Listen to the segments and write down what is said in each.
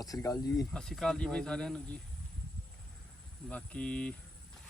ਸਤਿ ਸ੍ਰੀ ਅਕਾਲ ਜੀ। ਸਤਿ ਸ਼੍ਰੀ ਅਕਾਲ ਜੀ ਬਈ ਸਾਰਿਆਂ ਨੂੰ ਜੀ। ਬਾਕੀ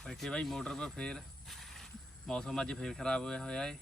ਬੈਠੇ ਬਾਈ ਮੋਟਰ 'ਤੇ ਫੇਰ। ਮੌਸਮ ਅੱਜ ਫੇਰ ਖਰਾਬ ਹੋਇਆ ਹੋਇਆ ਏ।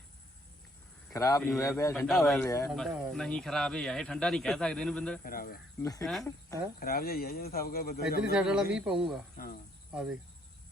ਖਰਾਬ ਨਹੀਂ ਹੋਇਆ ਪਿਆ ਠੰਡਾ ਹੋਇਆ ਪਿਆ। ਬਸ ਨਹੀਂ ਖਰਾਬ ਹੀ ਆ ਇਹ ਠੰਡਾ ਨਹੀਂ ਕਹਿ ਸਕਦੇ ਇਹਨੂੰ ਬਿੰਦਰ। ਖਰਾਬ ਹੈ? ਹੈ? ਖਰਾਬ ਜਾਈਆ ਜੇ ਸਭ ਕੁਝ ਬਦਲ ਇਧਰਲੀ ਸਾਈਡ ਵਾਲਾ ਮੀਂਹ ਪਊਗਾ। ਹਾਂ। ਆ ਦੇਖ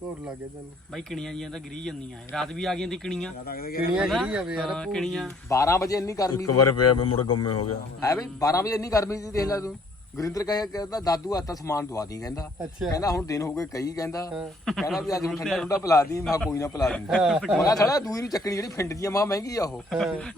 ਧੋਰ ਲੱਗੇ ਤੈਨੂੰ। ਬਾਈ ਕਿਣੀਆਂ ਜੀਆਂ ਤਾਂ ਗਿਰੀ ਜਾਂਦੀਆਂ ਏ। ਰਾਤ ਵੀ ਆ ਗਈਆਂ ਦੀ ਕਿਣੀਆਂ। ਕਿਣੀਆਂ ਗਿਰੀ ਜਾਵੇ ਯਾਰ ਹਾਂ, ਕਿਣੀਆਂ। 12 ਵਜੇ ਇੰਨੀ ਗਰਮੀ ਇੱਕ ਵਾਰ ਪਿਆ ਮੈਂ ਮੁੜ ਗੁੰਮੇ ਹੋ ਗਿਆ। ਹੈ ਬਈ 12 ਵਜੇ ਇੰਨੀ ਗਰਮੀ ਸੀ ਦੇਖ ਲੈ ਤੂੰ। ਗੁਰਿੰਦਰ ਕਹੇ ਕਹਿੰਦਾ ਦਾਦੂ ਆਤਾ ਸਮਾਨ ਦਵਾ ਦੀ ਕਹਿੰਦਾ। ਅੱਛਾ। ਕਹਿੰਦਾ ਹੁਣ ਦਿਨ ਹੋ ਗਏ ਕਈ ਕਹਿੰਦਾ। ਕਹਿੰਦਾ ਵੀ ਅੱਜ ਹੁਣ ਠੰਡਾ ਠੰਡਾ ਪਿਲਾ ਦੀ ਮੈਂ ਕਿਹਾ ਕੋਈ ਨਾ ਪਿਲਾ ਦਿੰਦਾ। ਮੈਂ ਕਿਹਾ ਸਾਲਾ ਦੂਈ ਨਹੀਂ ਚੱਕਣੀ ਜਿਹੜੀ ਫਿੰਡ ਦੀ ਆ ਮੈਂ ਕਿਹਾ ਮਹਿੰਗੀ ਆ ਉਹ।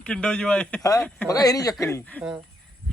ਕਿੰਡੋ ਜਵਾਏ। ਹੈ? ਮੈਂ ਕਿਹਾ ਇਹ ਨਹੀਂ ਚੱਕਣੀ। ਹਾਂ।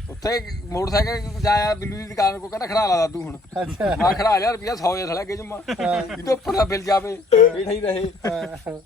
ਉੱਥੇ ਮੋਟਰਸਾਈਕਲ ਜਾਇਆ ਬਿੱਲੂ ਦੀ ਦੁਕਾਨ ਕੋ ਕਹਿੰਦਾ ਖੜਾ ਲਾ ਦਾਦੂ ਹੁਣ। ਅੱਛਾ। ਮੈਂ ਖੜਾ ਲਿਆ ਰੁਪਿਆ 100 ਜਿਹਾ ਥੜਾ ਕੇ ਜਮਾ। ਇਹ ਤੋਂ ਉੱਪਰ ਦਾ ਬਿੱਲ ਜਾਵੇ ਬੈਠਾ ਹੀ ਰਹੇ। ਹਾਂ,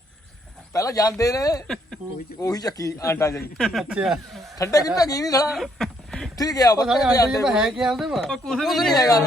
ਪਹਿਲਾਂ ਜਾਂਦੇ ਨੇ। ਉਹੀ ਚੱਕੀ ਆਂਡਾ ਜਾਈ। ਅੱਛਾ। ਠੰਡੇ ਕਿੰਨਾ ਗਈ ਨਹੀਂ ਥੜਾ ਠੀਕ ਗਿਆ ਉਹ ਬਸ ਸਾਡੇ ਕਹਿੰਦੇ ਆਂਡੇ ਹੈ ਕਿ ਉਹਦੇ ਵਾ? ਉਹ ਕੁਝ ਨਹੀਂ ਹੈਗਾ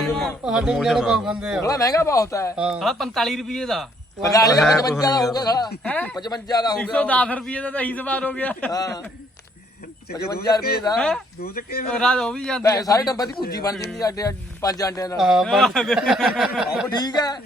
ਉਹ ਸਾਡੇ ਇੰਡੀਆ ਦੇ ਬਹੁਤ ਖਾਂਦੇ ਆ। ਥੋੜਾ ਮਹਿੰਗਾ ਬਹੁਤ ਹੈ। ਹਾਂ। ਸਾਲਾ 45 ਰੁਪਏ ਦਾ। ਪੰਜਾਲੀ ਦਾ ਹੈ 55 ਦਾ ਹੋ ਗਿਆ ਥੜਾ 55 ਦਾ ਹੋ ਗਿਆ। 110 ਰੁਪਏ ਦਾ ਤਾਂ ਹੀ ਸਵਾਰ ਹੋ ਗਿਆ। ਹਾਂ। 55 ਰੁਪਏ ਦਾ। ਦੋ ਚੱਕੇ ਉਹ ਰਾਤ ਉਹ ਵੀ ਜਾਂਦੀ ਸਾਰੇ ਡੱਬੇ ਦੀ ਭੁੱਜੀ ਬਣ ਜਾਂਦੀ ਆ ਆਂਡੇ ਪੰਜ ਆਂਡਿਆਂ ਨਾਲ। ਹਾਂ ਬਸ ਆਹ ਠੀਕ ਹੈ।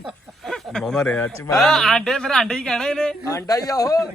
ਲਾਉਂਦਾ ਰਿਹਾ ਚ ਮੈਂ ਹਾਂ, ਆਂਡੇ ਫਿਰ ਆਂਡੇ ਹੀ ਕਹਿਣੇ ਨੇ। ਆਂਡਾ ਹੀ ਆ ਉਹ।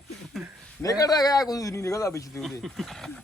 ਨਿਕਲਦਾ ਗਿਆ ਕੋਈ ਨਹੀਂ ਨਿਕਲਦਾ ਵਿੱਚ ਤੇ ਉਹਦੇ।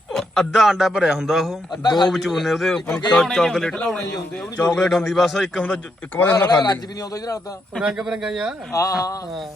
ਉਹ ਅੱਧਾ ਆਂਡਾ ਭਰਿਆ ਹੁੰਦਾ ਉਹ ਅੱਧਾ ਦੋ ਖਾਲੀ ਵਿਚੂਨੇ ਉਹਦੇ ਉੱਪਰ ਚਾਕਲੇਟ ਖਿਲਾਉਣੇ ਜਿਹੇ ਹੁੰਦੇ ਉਹ ਚਾਕਲੇਟ ਹੁੰਦੀ ਬਸ ਇੱਕ ਹੁੰਦਾ ਜ- ਇੱਕ ਵਾਰ ਹੁੰਦਾ ਰੱਜ ਖਾਲੀ ਵੀ ਨਹੀਂ ਆਉਂਦਾ ਇਹਦੇ ਨਾਲ ਤਾਂ ਰੰਗ ਬਰੰਗਾ ਆ ਹਾਂ ਹਾਂ। ਹਾਂ।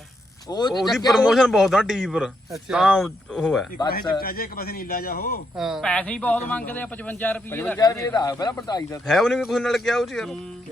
ਉਹ ਉਹਦੀ ਚੱਕਿਆ ਉਹ- ਪ੍ਰਮੋਸ਼ਨ ਬਹੁਤ ਆ ਟੀਵੀ ਪਰ। ਅੱਛਾ। ਤਾਂ ਉਹ ਹੈ। ਇੱਕ ਪਾਸੇ ਚਿੱਟਾ ਜੇ ਇੱਕ ਪਾਸੇ ਨੀਲਾ ਜਾ ਹੋ ਹਾਂ। ਪੈਸੇ ਹੀ ਬਹੁਤ ਮੰਗਦੇ ਆ 55 ਰੁਪਏ ਦਾ 55 ਰੁਪਏ ਦਾ ਪਹਿਲਾਂ ਪੜਤਾਈ ਦਾ। ਹੈ ਉਹ ਨਹੀਂ ਕੁਝ ਨਾਲ ਕਿਹਾ ਉਹ ਚ ਯਾਰ।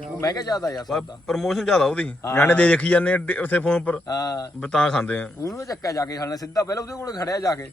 ਉਹ ਮਹਿੰਗਾ ਜ਼ਿਆਦਾ ਯਾਰ ਪ੍ਰਮੋਸ਼ਨ ਜ਼ਿਆਦਾ ਉਹਦੀ। ਨਿਆਣੇ ਦੇ ਦੇਖੀ ਜਾਂਦੇ ਆ ਡ- ਉੱਥੇ ਫੋਨ ਪਰ। ਹਾਂ। ਵੀ ਤਾਂ ਖਾਂਦੇ ਆ। ਉਹਨੂੰ ਵੀ ਚੱਕਿਆ ਜਾ ਕੇ ਖਾਣਾ ਸਿੱਧਾ ਪਹਿਲਾਂ ਉਹਦੇ ਕੋਲ ਖੜਿਆ ਜਾ ਕੇ।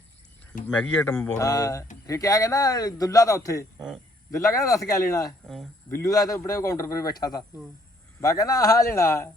ਮੈਗੀ ਆਈਟਮ ਬਹੁਤ ਹਾਂ। ਫਿਰ ਕਿਹਾ ਕਹਿੰਦਾ ਦੁੱਲਾ ਤਾਂ ਉੱਥੇ। ਹਾਂ। ਦੁੱਲਾ ਕਹਿੰਦਾ ਦੱਸ ਕਿਆ ਲੈਣਾ? ਹੈ? ਹਾਂ। ਬਿੱਲੂ ਦਾ ਤਾਂ ਆਪਣੇ ਕਾਊਂਟਰ 'ਤੇ ਬੈਠਾ ਤਾ। ਹੂੰ। ਮੈਂ ਕਹਿੰਦਾ ਆਹ ਲੈਣਾ। ਹੈ।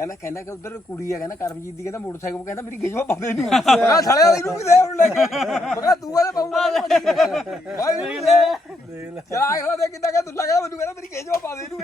ਕਹਿੰਦਾ ਕਹਿੰਦਾ ਕਿ ਉਧਰ ਕੁੜੀ ਆ ਕਹਿੰਦਾ ਕਰਮਜੀਤ ਦੀ ਕਹਿੰਦਾ ਮੋਟਰਸਾਈਕਲ ਕਹਿੰਦਾ ਮੇਰੀ ਗਿਜਵਾ ਪਾ ਦੇ ਇਹਨੂੰ ਮੈਂ ਕਿਹਾ ਸਾਲਿਆ ਇਹਨੂੰ ਵੀ ਦੇ ਹੁਣ ਲੈ ਕੇ। ਕਿਹਾ ਤੂੰ ਵਾਲੇ ਪਾਉਂਗਾ ਭਾਈ ਇਹਨੂੰ ਵੀ ਦੇ ਚਲ ਆ ਖੜਾ ਦੇ ਕਿੰਨਾ ਕਹਿੰਦਾ ਦੁੱਲਾ ਕਹਿੰਦਾ ਮੈਨੂੰ ਕਹਿੰਦਾ ਮੇਰੀ ਗਿਜਵਾ ਪਾ ਦੇ ਇਹਨੂੰ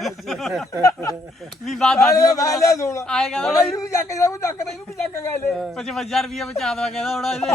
ਵੀ ਬਾਤ ਆਲੇ ਦੱਸ ਮੈਂ ਲੈ ਸੁਣ। ਆਏਗਾ ਮੈਂ ਕਿਹਾ ਇਹਨੂੰ ਵੀ ਚੱਕ ਜਾ ਉਹ ਚੱਕਦਾ ਇਹਨੂੰ ਵੀ ਚੱਕ ਗਾ ਲੈ। 55 ਰੁਪਏ ਬਚਾ ਦਵਾ ਕਹਿੰਦਾ ਹੁਣ ਇਹਦੇ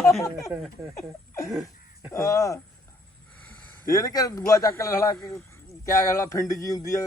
ਹਾਂ। ਕਿ ਦੂਆ ਚੱਕ ਲੈ ਕਿ- ਕਿਆ ਕਹਿੰਦਾ ਫਿੰਡ ਜੀ ਹੁੰਦੀ ਆ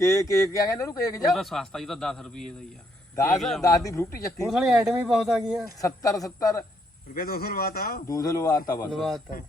ਕੇ ਕੇ ਕਿਆ ਕਹਿੰਦੇ ਉਹਨੂੰ ਕੇਕ ਜਾ ਉਹਦਾ ਸਸਤਾ ਹੀ ਤਾਂ 10 ਰੁਪਏ ਦਾ ਹੀ ਆ। 10 10 ਦੀ ਫਰੂਟੀ ਚੱਕੀ। ਉਹ ਸਾਲੀ ਆਈਟਮ ਹੀ ਬਹੁਤ ਆ ਗਈਆਂ 70 70 ਰੁਪਏ 200 ਲਵਾਤਾ ਦੋ ਸੌ ਲਵਾਤਾ ਬਸ। ਲਵਾਤਾ। ਇਹ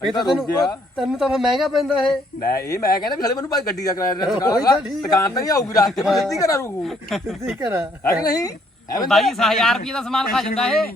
ਇਹ ਤਾਂ ਤੈਨੂੰ ਤੈਨੂੰ ਤਾਂ ਫਿਰ ਮਹਿੰਗਾ ਪੈਂਦਾ ਇਹ। ਮੈਂ ਇਹ ਮੈਂ ਕਹਿੰਦਾ ਵੀ ਹਲੇ ਮੈਨੂੰ ਭਾਈ ਗੱਡੀ ਦਾ ਕਿਰਾਇਆ ਦੇਣਾ। ਦੁਕਾਨ ਤਾਂ ਨਹੀਂ ਆਊਗੀ ਰਾਤ ਨੂੰ ਸਿੱਧੀ ਘਰਾਂ ਰੁਕੂ। ਸਿੱਧੀ ਕਰਾ ਹੈ ਕਿ ਨਹੀਂ? ਬਾਈ 1000 ਰੁਪਏ ਦਾ ਸਮਾਨ ਖਾ ਜਾਂਦਾ ਇਹ।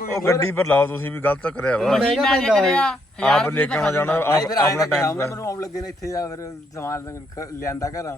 ਉਹ ਗੱਡੀ ਪਰ ਲਾਓ ਤੁਸੀਂ ਵੀ ਗਲਤ ਕਰਿਆ ਵਾ। ਮਹੀਨਾ ਜੇ ਪੈਂਦਾ ਕਰਿਆ ਆਪ ਲੈ ਕੇ ਆਉਣਾ ਜਾਣਾ ਆਪ ਆਪਣਾ ਟਾਈਮ ਮੈਨੂੰ ਆਉਣ ਲੱਗੇ ਨੇ ਇੱਥੇ ਆ ਫਿਰ ਸਮਾਨ ਲਿਆਂਦਾ ਘਰਾਂ।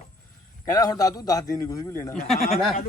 ਕਹਿੰਦਾ ਹੁਣ ਦਾਦੂ 10 ਦਿਨ ਨਹੀਂ ਕੁਝ ਵੀ ਲੈਣਾ।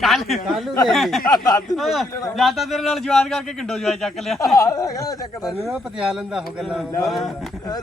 ਕੱਲ ਕੱਲੂ ਦੇ ਲਈ ਦਾਦੂ ਨੂੰ ਕੁਛ ਵੀ ਲੈਣਾ ਜਾਂ ਤਾਂ ਤੇਰੇ ਨਾਲ ਜਵਾਨ ਕਰਕੇ ਕਿੰਡੋ ਜਵਾਈ ਚੱਕ ਲਿਆ। ਆਹ ਕਹਿੰਦਾ ਚੱਕਦਾ ਤੈਨੂੰ ਨਾ ਪਤਿਆ ਲੈਂਦਾ ਉਹ ਗੱਲਾਂ।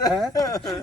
ਹੈ?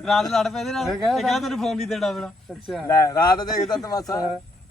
ਰਾਤ ਲੜ ਪਏ ਇਹਦੇ ਨਾਲ। ਇਹ ਕਹਿੰਦਾ ਤੈਨੂੰ ਫੋਨ ਨਹੀਂ ਦੇਣਾ ਮੇਰਾ। ਅੱਛਾ। ਲੈ ਰਾਤ ਦੇਖਦਾ ਤਮਾਸ਼ਾ।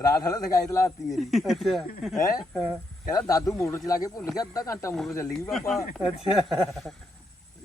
ਰਾਤ ਹਲੇ ਸ਼ਿਕਾਇਤ ਲਾਤੀ ਮੇਰੀ ਅੱਛਾ। ਹੈ? ਹਾਂ, ਕਹਿੰਦਾ ਦਾਦੂ ਮੋਟਰ ਚਲਾ ਕੇ ਭੁੱਲ ਗਿਆ ਅੱਧਾ ਘੰਟਾ ਮੋਟਰ ਚੱਲੀ ਗਈ ਪਾਪਾ। ਅੱਛਾ।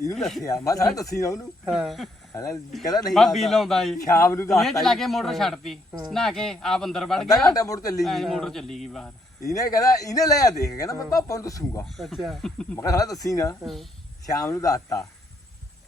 ਇਹਨੂੰ ਦੱਸਿਆ। ਮੈਂ ਸਾਰਾ ਦੱਸੀ ਨਾ ਉਹਨੂੰ। ਹਾਂ। ਕਹਿੰਦਾ ਕਹਿੰਦਾ ਨਹੀਂ ਭਾਬੀ ਰਾਤ- ਲਾਉਂਦਾ ਈ ਸ਼ਾਮ ਨੂੰ ਇਹ ਦੱਸਤਾ ਚਲਾ ਕੇ ਮੋਟਰ ਛੱਡਤੀ। ਨਹਾ ਕੇ ਆਪ ਅੰਦਰ ਵੜ ਅੱਧਾ ਗਿਆ। ਘੰਟਾ ਮੋਟਰ ਚੱਲੀ ਐ ਗਈ। ਮੋਟਰ ਚੱਲੀ ਗਈ ਬਾਹਰ। ਇਹਨੇ ਕਹਿੰਦਾ ਇਹਨੇ ਲਿਆ ਦੇਖ ਕਹਿੰਦਾ ਮੈਂ ਪਾਪਾ ਨੂੰ ਦੱਸੂਗਾ। ਅੱਛਾ। ਮੈਂ ਕਿਹਾ ਸਾਲਾ ਦੱਸੀ ਨਾ। ਹਾਂ, ਸ਼ਾਮ ਨੂੰ ਦੱਸਤਾ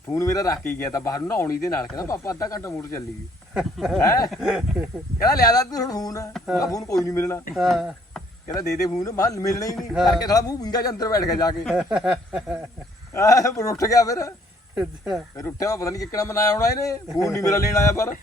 ਫੋਨ ਮੇਰਾ ਰੱਖ ਕੇ ਗਿਆ ਤਾਂ ਬਾਹਰ ਨਹਾਉਣੀ ਦੇ ਨਾਲ ਕਹਿੰਦਾ ਪਾਪਾ ਅੱਧਾ ਘੰਟਾ ਮੋਟਰ ਚੱਲੀ ਗਈ। ਹੈ? ਕਹਿੰਦਾ ਲਿਆ ਦਾ ਤੂੰ ਹੁਣ ਫੋਨ। ਮੈਂ ਕਿਹਾ ਫੋਨ ਕੋਈ ਨਹੀਂ ਮਿਲਣਾ। ਹਾਂ। ਕਹਿੰਦਾ ਦੇ ਦੇ ਫੋਨ। ਮੈਂ ਕਿਹਾ ਮਿਲਣਾ ਹੀ ਨਹੀਂ ਕਰਕੇ ਸਾਲਾ ਮੂੰਹ ਵਿੰਗਾ ਚ ਅੰਦਰ ਬੈਠ ਗਿਆ ਜਾ ਕੇ। ਆਹ ਫਿਰ ਉੱਠ ਗਿਆ ਫਿਰ। ਅੱਛਾ। ਫਿਰ ਉੱਠਿਆ ਮੈਂ ਪਤਾ ਨਹੀਂ ਕਿੱਕਣਾ ਮਨਾਇਆ ਹੋਣਾ ਇਹਨੇ। ਫੋਨ ਨਹੀਂ ਮੇਰਾ ਲੈਣ ਆਇਆ ਪਰ।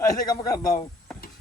ਐਸੇ ਕੰਮ ਕਰਦਾ ਉਹ।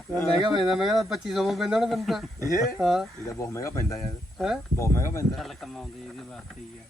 ਉਹ ਮਹਿੰਗਾ ਪੈਂਦਾ ਮੈਂ ਕਹਿੰਦਾ 2500 ਪੈਂਦਾ ਨਾ ਬੰਦਾ ਇਹ? ਹਾਂ। ਇਹਦਾ ਬਹੁਤ ਮਹਿੰਗਾ ਪੈਂਦਾ ਯਾਰ। ਹੈ? ਬਹੁਤ ਮਹਿੰਗਾ ਪੈਂਦਾ। ਚੱਲ ਕਮਾਉਂਦੇ ਇਹਦੇ ਵਾਸਤੇ ਹੀ ਆ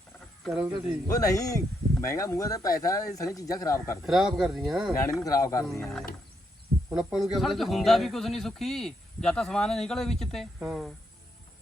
ਕਰੋ ਤਾਂ ਠੀਕ। ਉਹ ਨਹੀਂ ਮਹਿੰਗਾ ਮੂੰਗਾ ਦਾ ਪੈਸਾ ਇਹ ਸਾਰੀਆਂ ਚੀਜ਼ਾਂ ਖਰਾਬ ਕਰਦਾ ਖਰਾਬ ਕਰਦੀਆਂ। ਨਿਆਣੇ ਨੂੰ ਖਰਾਬ ਕਰਦੀਆਂ। ਹੁਣ ਆਪਾਂ ਨੂੰ ਕੀ ਹੁੰਦਾ ਵੀ ਕੁਝ ਨਹੀਂ ਸੁਖੀ। ਜਾਂ ਤਾਂ ਸਮਾਨ ਨਿਕਲੇ ਵਿੱਚ ਤੇ। ਹਾਂ।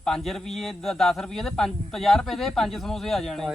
5 ਰੁਪਏ 10 ਰੁਪਏ ਦੇ 50 ਰੁਪਏ ਦੇ 5 ਸਮੋਸੇ ਆ ਜਾਣੇ।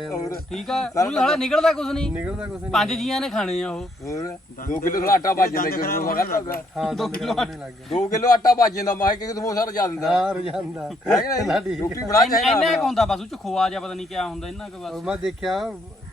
ਠੀਕ ਆ? ਉਹ ਸਾਲਾ ਨਿਕਲਦਾ ਕੁਝ ਨਹੀਂ। ਨਿਕਲਦਾ ਕੁਛ ਨਹੀਂ। ਪੰਜ ਜੀਆਂ ਨੇ ਖਾਣੇ ਆ ਉਹ। ਹੋਰ? 2 ਕਿਲੋ ਦਾ ਆਟਾ ਭੱਜ ਜਾਂਦਾ ਕਿ ਸਮੋਸਾ ਕਰਦਾ ਹਾਂ 2 ਕਿਲੋ ਨਹੀਂ ਲੱਗ ਗਿਆ 2 ਕਿਲੋ ਆਟਾ ਭੱਜ ਜਾਂਦਾ ਮੈਂ ਕਿ ਸਮੋਸਾ ਰਜਾ ਦਿੰਦਾ। ਹਾਂ ਰਜਾਂਦਾ ਹੈ ਕਿ ਨਾ ਨਹੀਂ ਠੀਕ। ਰੋਟੀ ਬਣਾ ਇੰਨਾ ਚਾਹੀਦਾ ਕੁ ਹੁੰਦਾ ਬਸ ਉਹ ਚ ਖੋਆ ਜਾਂ ਪਤਾ ਨਹੀਂ ਕਿਆ ਹੁੰਦਾ ਇਹਨਾਂ ਕੋ ਬਸ। ਮੈਂ ਦੇਖਿਆ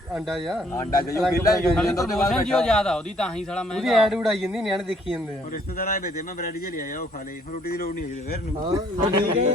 ਅੰਡਾ ਜਾ ਆਂਡਾ ਜੋ ਕਿਲਾ ਜੋ ਹਾਲੇ ਜਾਂਦਾ ਉਹਦੇ ਬਾਅਦ ਪ੍ਰਮੋਸ਼ਨ ਜਿਓ ਜ਼ਿਆਦਾ ਉਹਦੀ ਤਾਂ ਹੀ ਸਾਲਾ ਉਹਦੀ ਮਹਿੰਗਾ ਐਡ ਉਡਾਈ ਜਾਂਦੀ ਨਿਆਣੇ ਦੇਖੀ ਜਾਂਦੇ ਆ। ਉਹ ਰਿਸ਼ਤੇਦਾਰ ਆਏ ਬੇਦੇ ਮੈਂ ਬ੍ਰੈਡ ਜੇ ਲਿਆ ਉਹ ਖਾ ਲੇ ਰੋਟੀ ਦੀ ਲੋੜ ਨਹੀਂ ਹੈਗੀ ਫਿਰ ਨੂੰ। ਹਾਂ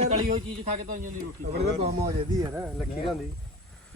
ਤਲੀ ਹੋਈ ਚੀਜ਼ ਖਾ ਕੇ ਤਾਂ ਜਾਂਦੀ ਰੋਟੀ। ਆਪਣੇ ਤਾਂ ਬਹੁਤ ਮੌਜ ਇਹਦੀ ਯਾਰ ਲੱਕੀ ਹੁੰਦੀ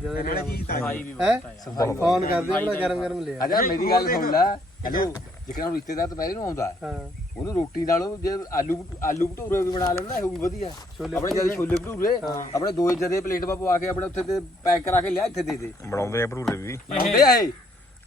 ਜਦੋਂ ਨਾਲੇ ਚੀਜ਼ ਤਾਂ ਖਾਈ ਵੀ ਹੈ? ਬਹੁਤ ਆ ਯਾਰ। ਫੋਨ ਕਰਦੇ ਆਪਣਾ ਗਰਮ ਗਰਮ ਲਿਆ। ਅਜਾ ਮੇਰੀ ਗੱਲ ਸੁਣ ਲੈ। ਹੈਲੋ ਜਿਕਰਾਂ ਰਿਸ਼ਤੇਦਾਰ ਦੁਪਹਿਰੇ ਨੂੰ ਆਉਂਦਾ ਹਾਂ ਉਹਨੂੰ ਰੋਟੀ ਨਾਲੋਂ ਜੇ ਆਲੂ ਆਲੂ ਭਟੂਰੇ ਵੀ ਬਣਾ ਲੈਣ ਨਾ ਉਹ ਵੀ ਵਧੀਆ ਛੋਲੇ ਆਪਣੇ ਜਦ ਛੋਲੇ ਭਟੂਰੇ ਆਪਣੇ ਦੋ ਜਦੇ ਪਲੇਟ ਪਾ ਪਵਾ ਕੇ ਆਪਣੇ ਉੱਥੇ ਤੇ ਪੈਕ ਕਰਾ ਕੇ ਲਿਆ ਇੱਥੇ ਦੇ ਦੇ। ਬਣਾਉਂਦੇ ਆ ਭਟੂਰੇ ਵੀ। ਬਣਾਉਂਦੇ ਆ ਇਹ?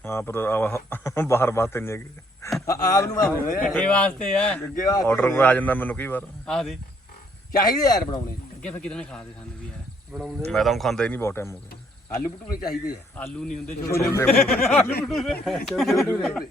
ਹਾਂ ਪਰ ਆਹ ਬਾਹਰ ਬਾਤ ਨਹੀਂ ਹੈਗੀ। ਆਪ ਨੂੰ ਬਣਾਉਂਦੇ ਆ। ਅੱਗੇ ਵਾਸਤੇ ਆ। ਅੱਗੇ ਆ। ਆਰਡਰ ਆ ਜਾਂਦਾ ਮੈਨੂੰ ਕਈ ਵਾਰ। ਆ ਦੇ। ਚਾਹੀਦੇ ਯਾਰ ਬਣਾਉਣੇ। ਅੱਗੇ ਫਿਰ ਕਿਦਾਂ ਖਾ ਦੇ ਸਾਨੂੰ ਵੀ ਯਾਰ। ਬਣਾਉਂਦੇ ਮੈਂ ਤਾਂ ਹੁਣ ਖਾਂਦਾ ਹੀ ਨਹੀਂ ਬਹੁਤ ਟਾਈਮ ਹੋ ਗਿਆ। ਆਲੂ ਭਟੂਰੇ ਚਾਹੀਦੇ ਆ। ਆਲੂ ਨਹੀਂ ਹੁੰਦੇ ਛੋਲੇ ਛੋਲੇ ਛੋਲੇ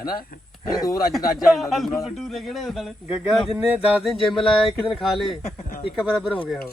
ਹੈਨਾ? ਇਹ ਦੋ ਰੱਜ ਰੱਜ ਆ ਜਾਂਦਾ ਦੂਰ ਨਾਲ। ਭਟੂਰੇ ਕਿਹੜੇ ਹੁੰਦੇ ਨੇ ਗੱਗਾ ਜਿੰਨੇ 10 ਦਿਨ ਜਿਮ ਲਾਇਆ ਇੱਕ ਦਿਨ ਖਾ ਲੇ ਇੱਕ ਬਰਾਬਰ ਹੋ ਗਿਆ ਉਹ।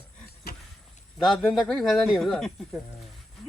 10 ਦਿਨ ਦਾ ਕੋਈ ਫਾਇਦਾ ਨਹੀਂ ਉਹਦਾ।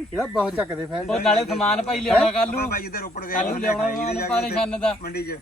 ਇਹਦਾ ਬਹੁਤ ਚੱਕਦੇ ਫੈਨ ਉਹ ਨਾਲੇ ਸਮਾਨ ਭਾਈ ਲਿਆਉਣਾ ਕੱਲੂ ਆਪਾਂ ਭਾਈ ਜਿੱਦਾਂ ਰੋਪੜ ਗਏ ਕੱਲੂ ਲਿਆਉਣਾ ਉਹਨੂੰ ਪਰੇਸ਼ਾਨ ਦਾ। ਮੰਡੀ 'ਚ।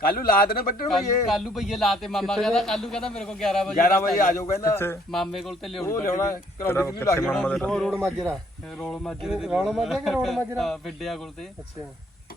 ਕੱਲੂ ਲਾ ਦੇਣੇ ਵੱਢਣ ਬਈਏ ਕੱਲੂ ਭਈਏ ਲਾਤੇ ਮਾਮਾ ਕਹਿੰਦਾ ਕੱਲੂ ਕਹਿੰਦਾ ਮੇਰੇ ਕੋਲ 11 ਵਜੇ 11 ਵਜੇ ਆ ਜਾਓ ਕਹਿੰਦਾ ਮਾਮੇ ਕੋਲ ਤੇ ਲਿਆਉਣੀ ਉਹ ਲਿਆਉਣਾ ਕਰੌੜੀ ਵੀ ਲੱਗ ਜਾਣਾ ਉਹ ਰੋਡ ਮਾਜਰਾ ਰੋਲ ਮਾਜਰੇ। ਦੇ ਰੌਣ ਮਾਜਰਾ। ਕਿ ਰੋਡ ਮਾਜਰਾ? ਹਾਂ, ਫਿੱਡਿਆ ਕੋਲ ਤੇ। ਅੱਛਾ।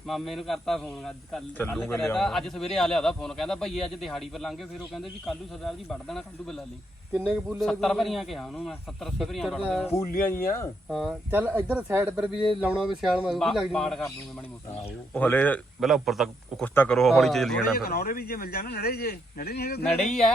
ਮਾਮੇ ਨੂੰ ਕਰਤਾ ਫੋਨ ਅੱਜ ਕੱਲ ਚੱਲੂਗਾ ਕਰਿਆ ਤਾਂ ਅੱਜ ਸਵੇਰੇ ਆ ਲਿਆਦਾ ਫੋਨ ਕਹਿੰਦਾ ਭਈਏ ਅੱਜ ਦਿਹਾੜੀ ਪਰ ਲਾਂਗੇ ਫਿਰ ਉਹ ਕਹਿੰਦੇ ਵੀ ਕੱਲੂ ਸਰਦਾਰ ਜੀ ਵੱਢ ਦੇਣਾ ਕੱਲੂ ਬਿੱਲਾ ਲਈ। ਕਿੰਨੇ ਕੁ ਬੁੱਲੇ 70 ਭਰੀਆਂ ਕਿਹਾ ਉਹਨੂੰ ਮੈਂ 70 80 ਭਰੀਆਂ ਵੱਢ ਦੇਣਾ ਫੂਲੀਆਂ ਜੀਆਂ? ਹਾਂ ਚੱਲ ਇੱਧਰ ਸਾਈਡ ਪਰ ਵੀ ਜੇ ਲਾਉਣਾ ਹੋਵੇ ਸਿਆਲ ਮਾ ਉਹ ਵੀ ਲੱਗ ਜੂ ਪਾੜ ਕਰ ਦੂੰਗੇ ਮਾੜੀ ਮੋਟੀ। ਉਹ ਹਲੇ ਪਹਿਲਾਂ ਉੱਪਰ ਤੱਕ ਕੁਸਤਾ ਕਰੋ ਹੌਲੀ ਚ ਚੱਲੀ ਜਾਣਾ ਫਿਰ। ਕਨੌਰੇ ਵੀ ਜੇ ਮਿਲ ਜਾਣ ਨੜੇ ਜੇ ਨੜੇ ਨਹੀਂ ਹੈਗੇ ਨੜੇ ਹੀ ਆ।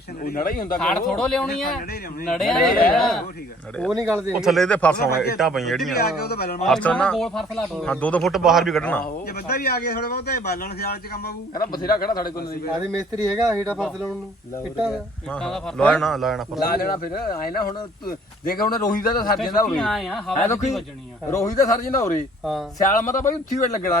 ਉਹ ਨੜਾ ਹੀ ਹੁੰਦਾ ਖਾੜ ਥੋੜੋ ਲਿਆਉਣੀ ਆ। ਨੜੇ ਹੀ ਲਿਆਉਣੇ ਨੜੇ ਆ ਉਹ ਠੀਕ ਆ। ਉਹ ਨਹੀਂ ਗਲਦੇ ਉਹ ਥੱਲੇ ਦੇ ਫਸ ਆਉਣਾ ਇੱਟਾਂ ਪਈਆਂ ਵੀ ਜਿਹੜੀਆਂ। ਆ ਕੇ ਉਹ ਤਾਂ ਬਾਲਣ ਫਸ ਨਾ ਗੋਲ ਫਰਸ ਲਾ ਦੂੰਗਾ ਹਾਂ 2-2 ਫੁੱਟ ਬਾਹਰ ਵੀ ਕੱਢਣਾ। ਜੇ ਬੰਦਾ ਵੀ ਆ ਗਿਆ ਥੋੜਾ ਬਹੁਤ ਇਹ ਬਾਲਣ ਸਿਆਲ 'ਚ ਕੰਮ ਆਊ। ਕਹਿੰਦਾ ਬਥੇਰਾ ਖੜਾ ਸਾਡੇ ਕੋਲ ਨਹੀਂ। ਆਦੇ ਮਿਸਤਰੀ ਹੈਗਾ ਹੀਟਾ ਫਰਸ ਲਾਉਣ ਨੂੰ। ਇੱਟਾਂ ਦਾ। ਇੱਟਾਂ ਦਾ ਫਰਸ। ਲਾਣਾ ਲਾਣਾ ਲਾ ਲੈਣਾ ਫਿਰ ਆਏ ਨਾ ਹੁਣ ਤੂੰ- ਦੇਖ ਹੁਣ ਰੋਹੀ ਦਾ ਤਾਂ ਸਰ ਜਾਂਦਾ ਹੋਵੇ ਆ ਆ ਹਵਾ ਦੀ ਵੱਜਣੀ ਆ। ਰੋਹੀ ਦਾ ਸਰ ਜਾਂਦਾ ਹੋਰੇ ਹਾਂ। ਸਿਆਲ ਮਾ ਤਾਂ ਬਾਈ ਉੱਥੀ ਵੇੜ ਲੱਗਣਾ।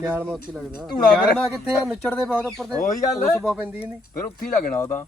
ਸਿਆਲ ਮਾ ਉੱਥੇ ਲੱਗਦਾ। ਧੂੜਾ ਫਿਰ- ਗਰਮਾ ਕਿੱਥੇ ਆ? ਨੁੱਚੜਦੇ ਬਹੁਤ ਉੱਪਰ ਤੇ। ਉਹੀ ਗੱਲ। ਉਸ ਪਾ ਪੈਂਦੀ ਨਹੀਂ ਫਿਰ ਉੱਥੀ ਹੀ ਲੱਗਣਾ ਉਹ ਤਾਂ।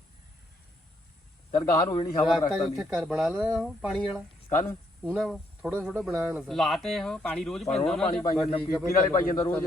ਚਲ ਗਾਹ ਨੂੰ ਨਹੀਂ ਸ਼ਾਵਾ ਰਾਤਾਂ ਰੱਖਤਾ ਘਰ ਬਣਾ ਲੈਣਾ ਉਹ ਪਾਣੀ ਵਾਲਾ। ਕਾਨੂੰ ਉਹਨਾਂ ਥੋੜਾ ਥੋੜਾ ਬਣਾਉਣਾ ਤਾਂ ਲਾਤੇ ਉਹ ਪਾਣੀ ਰੋਜ਼ ਪੈਂਦਾ ਉਹਨਾਂ ਪਾਣੀ ਪਾਈ ਜਾਂਦਾ ਪੀਪੀ ਨਾਲੇ ਪਾਈ ਜਾਂਦਾ ਰੋਜ਼।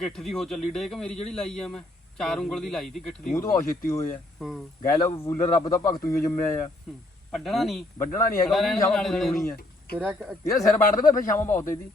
ਗਿੱਠ ਦੀ ਹੋ ਚੱਲੀ ਡੇਕ ਮੇਰੀ ਜਿਹੜੀ ਲਾਈ ਆ ਮੈਂ। ਚਾਰ ਉਂਗਲ ਦੀ ਲਾਈ ਦੀ ਗਿੱਠ ਦੀ। ਤੂੰ ਤਾਂ ਬਹੁਤ ਛੇਤੀ ਹੋਏ ਆ। ਹੂੰ। ਗੈਲ ਬੂਲਰ ਰੱਬ ਦਾ ਭਗਤ ਹੀ ਜੰਮਿਆ ਆ। ਹੂੰ। ਪੱਡਣਾ ਨਹੀਂ। ਵੱਢਣਾ ਨਹੀਂ ਹੈਗਾ ਉਹਦੀ ਸ਼ਾਵਾ ਪੂਰੀ ਹੋਣੀ ਆ। ਤੇਰਾ ਕ- ਇਹਦਾ ਸਿਰ ਵੱਢ ਦੇਵੇ ਫਿਰ ਸ਼ਾਮਾ ਬਹੁਤ ਇਹਦੀ।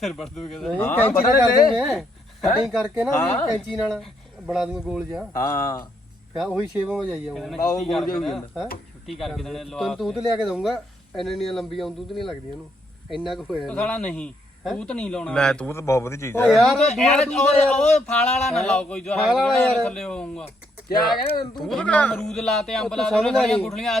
ਸਿਰ ਵੱਢ ਦੂਗਾ ਨਹੀਂ ਹਾਂ, ਕੈਂਚੀ ਨਾਲ ਪਤਾ ਕਰ ਦੂੰਗੇ ਕਟਿੰਗ ਕਰਕੇ ਨਾ ਹਾਂ। ਕੈਂਚੀ ਨਾਲ ਬਣਾ ਦੂੰਗੇ ਗੋਲ ਜਿਹਾ। ਹਾਂ। ਫਿਰ ਉਹੀ ਸ਼ੇਪ ਹੋ ਜਾਈ ਜਾਊਗਾ ਆਓ ਗੋਲ ਜਿਹਾ ਹੋ ਜਾਂਦਾ ਹਾਂ ਛੁੱਟੀ ਕਰਕੇ ਦੇਣੇ ਲਵਾ ਤੂੰ ਤੇ ਲਿਆ ਕੇ ਦਊਂਗਾ ਇੰਨੇ ਇੰਨੀਆਂ ਲੰਬੀਆਂ ਤੂੰ ਤੇ ਨਹੀਂ ਲੱਗਦੀਆਂ ਉਹਨੂੰ। ਇੰਨਾ ਕੁ ਹੋਇਆ ਸਾਲਾ ਨਹੀਂ ਤੂਤ ਨਹੀਂ ਲਾਉਣਾ। ਲੈ ਤੂੰ ਤਾਂ ਬਹੁਤ ਵਧੀਆ ਚੀਜ਼ ਹੈ ਯਾਰ ਉਹ ਯਾਰ ਉਹ ਉਹ ਫਾਲ ਵਾਲਾ ਨਾ ਲਾਓ ਕੋਈ ਜੋ ਫਲ ਵਾਲਾ ਯਾਰ। ਥੱਲੇ ਹੋਊਗਾ। ਕਿਆ ਕਹਿੰਦਾ ਤੂੰ? ਤੂੰ ਅਮਰੂਦ ਲਾਤੇ ਅੰਬ ਲਾਤੇ ਸਾਰੀਆਂ ਗੁਠਲੀਆਂ ਆ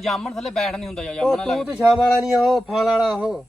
ਜਾਮਣ ਥੱਲੇ ਬੈਠ ਨਹੀਂ ਹੁੰਦਾ ਜਾਮਣ ਤੂੰ ਤੇ ਸ਼ਾਮ ਵਾਲਾ ਨਹੀਂ ਉਹ ਫਲ ਵਾਲਾ ਉਹ।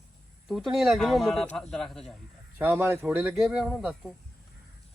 ਤੂੰ ਤੇ ਨਹੀਂ ਲੱਗਦੀ ਮੋਟੇ ਵਾਲਾ ਦਰਖਤ ਚਾਹੀਦਾ ਸ਼ਾਮ ਵਾਲੇ ਥੋੜੇ ਲੱਗੇ ਪਏ ਹੁਣ ਦੱਸ ਤੂੰ।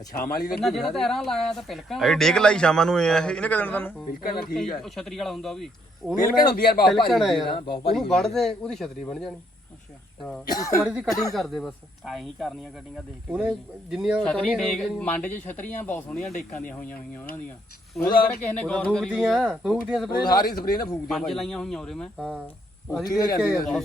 ਸ਼ਾਮ ਵਾਲੀ ਇਹਨਾਂ ਜਿਹੜਾ ਤੈਰਾਂ ਲਾਇਆ ਤਾਂ ਪਿਲਕਾਂ ਅਈ ਡੇਕ ਲਾਈ ਸ਼ਾਮਾਂ ਨੂੰ ਇਹ ਇਹਨੇ ਕਦਣ ਤੁਹਾਨੂੰ? ਬਿਲਕੁਲ ਠੀਕ ਹੈ ਉਹ ਛਤਰੀ ਵਾਲਾ ਹੁੰਦਾ ਉਹ ਵੀ। ਉਹਨੂੰ ਬਿਲਕੁਲ ਹੁੰਦੀ ਯਾਰ ਬਹੁਤ ਤਿਲਕਣ ਭਾਰੀ ਆ ਹੁੰਦੀ ਨਾ ਯਾਰ ਬਹੁਤ ਭਾਰੀ ਉਹਨੂੰ ਵੜਦੇ ਉਹਦੀ ਛਤਰੀ ਬਣ ਜਾਣੀ। ਅੱਛਾ। ਹਾਂ ਇੱਕ ਵਾਰੀ ਦੀ ਕਟਿੰਗ ਕਰਦੇ ਬਸ। ਕਾਈ ਹੀ ਕਰਨੀਆਂ ਕਟਿੰਗਾਂ ਦੇਖ ਕੇ ਉਹਨੇ ਜਿੰਨੀਆਂ ਛਤਰੀ ਡੇਕ ਮੰਡ 'ਚ ਛਤਰੀਆਂ ਬਹੁਤ ਸੋਹਣੀਆਂ ਡੇਕਾਂ ਦੀਆਂ ਹੋਈਆਂ ਹੋਈਆਂ ਉਹਨਾਂ ਦੀਆਂ। ਉਹਦਾ ਕਿਹੜਾ ਕਿਸੇ ਨੇ ਗੌਰ ਕਰੀ ਫੂਕਦੀਆਂ ਫੂਕਦੀਆਂ ਸਪਰੇ ਸਾਰੀ ਸਪਰੇ ਨੇ ਫੂਕ ਪੰਜ ਦਿਆ ਲਾਈਆਂ ਹੋਈਆਂ ਉਰੇ ਮੈਂ। ਹਾਂ ਉੱਥੇ ਅਸੀਂ ਦੇਖ ਕੇ ਆਏ ਬਹੁਤ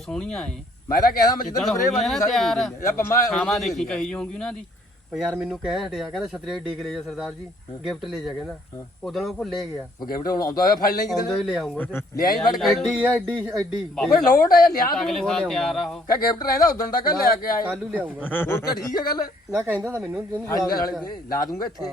ਸੋਹਣੀਆਂ ਏ ਮੈਂ ਤਾਂ ਕਹਿੰਦਾ ਮੈਂ ਜਿੱਦਾਂ ਜਿੱਦਣ ਸਪਰੇ ਹੋਈਆਂ ਵਾਲੀ ਸਾਰੀ ਜਾਂ ਪੰਮਾ ਛਾਵਾਂ ਦੇਖੀ ਕਹੀ ਹੋਊਗੀ ਉਹਨਾਂ ਦੀ। ਉਹ ਯਾਰ ਮੈਨੂੰ ਕਹਿ ਹਟਿਆ ਕਹਿੰਦਾ ਛਤਰੀ ਡੇਕ ਲੈ ਜਾ ਸਰਦਾਰ ਜੀ ਗਿਫਟ ਲੈ ਜਾ ਕਹਿੰਦਾ। ਉਦੋਂ ਉਹ ਭੁੱਲੇ ਗਿਆ। ਉਹ ਗਿਫਟ ਹੁਣ ਆਉਂਦਾ ਹੋਇਆ ਫੜ ਲੈ ਕਿਤੇ ਆਉਂਦਾ ਹੀ ਲੈ ਆਉਂਗਾ ਤੇ। ਲਿਆਈ ਫੜ ਕੇ। ਐਡੀ ਆ ਐਡੀ ਐਡੀ। ਓਏ ਲੋਟ ਹੈ ਲਿਆ ਅਗਲੇ ਸਾਲ ਤਿਆਰ ਆ ਉਹ। ਕਾ ਗਿਫਟ ਰਹਿੰਦਾ ਉਦੋਂ ਤੱਕ ਲੈ ਕੇ ਆਏ? ਕੱਲੂ ਲਿਆਉਂਗਾ ਹੋਰ ਤਾਂ ਠੀਕ ਹੈ ਗੱਲ। ਨਾ ਕਹਿੰਦਾ ਤਾਂ ਮੈਨੂੰ। ਤੇ ਲਾ ਦੂੰਗਾ ਇੱਥੇ।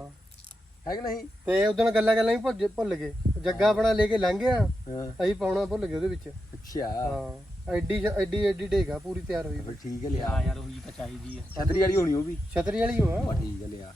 ਹੈ। ਕਿ ਨਹੀਂ? ਤੇ ਉਦੋਂ ਗੱਲਾਂ ਗੱਲਾਂ ਹੀ ਭੁੱਜ ਭੁੱਲ ਗਏ। ਜੱਗਾ ਆਪਣਾ ਲੈ ਕੇ ਲੰਘ ਗਿਆ। ਹਾਂ। ਅਸੀਂ ਪਾਉਣਾ ਭੁੱਲ ਗਏ ਉਹਦੇ ਵਿੱਚ। ਅੱਛਾ। ਹਾਂ। ਐਡੀ ਐਡੀ ਐਡੀ ਢੇਗਾ ਪੂਰੀ ਤਿਆਰ ਹੋਈ ਫਿਰ ਠੀਕ ਹੈ ਲਿਆ। ਆ ਯਾਰ ਉਹੀ ਤਾਂ ਚਾਹੀਦੀ ਆ। ਛਤਰੀ ਵਾਲੀ ਹੋਣੀ ਉਹ ਵੀ। ਛਤਰੀ ਵਾਲੀ ਹੋ ਬਸ ਠੀਕ ਹੈ ਲਿਆ।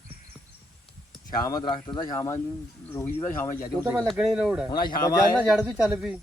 ਸ਼ਾਮ ਦਰਖਤ ਦਾ ਸ਼ਾਮਾਂ ਨੂੰ ਰੋਹੀ ਦਾ ਸ਼ਾਮਾਂ ਜਾਰੀ ਉਹ ਤਾਂ ਮੈਂ ਲੱਗਣੀ ਲੋੜ ਹੈ ਹੁਣ ਆਹ ਸ਼ਾਮ ਜਾਨਾ ਜੜ ਵੀ ਚੱਲ ਪਈ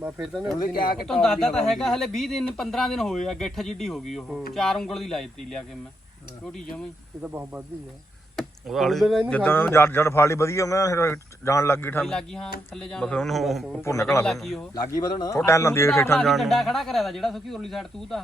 ਮੈਂ ਫਿਰ ਤਾਂ ਉਹਦੇ ਨਹੀਂ ਕਿਆ ਕਿ ਤੁਹਾਨੂੰ ਦਾਦਾ ਤਾਂ ਹੈਗਾ ਹਲੇ 20 ਦਿਨ 15 ਦਿਨ ਹੋਏ ਆ ਗਿੱਠ ਜਿੱਡੀ ਹੋ ਗਈ ਉਹ। ਚਾਰ ਉਂਗਲ ਦੀ ਲਾਈ ਤੀ ਲਿਆ ਕੇ ਮੈਂ। ਛੋਟੀ ਜਮੀ। ਇਹ ਤਾਂ ਬਹੁਤ ਵੱਧਦੀ ਹੈ ਉਹਦਾ ਹਾਲੇ ਜਿੱਦਾਂ ਜੜ ਜੜ ਫਾੜੀ ਵਧੀਆ ਉਹਨਾਂ ਫਿਰ ਜਾਣ ਲੱਗ ਗਈ ਠੰਡ। ਲੱਗੀ ਹਾਂ ਥੱਲੇ ਜਾਣ ਬਸ ਉਹਨੂੰ ਭੁੰਨ ਨਿਕਲਾ ਲੱਗੀ ਉਹ। ਲਾਗੀ ਥੋੜਾ ਟਾਈਮ ਲੰਦੀ ਠੇਠਾਂ ਜਾਣ ਡੰਡਾ ਖੜਾ ਕਰਿਆ ਦਾ ਜਿਹੜਾ ਸੁੱਕੀ ਉਰਲੀ ਸਾਈਡ ਤੂੰ ਤਾਂ।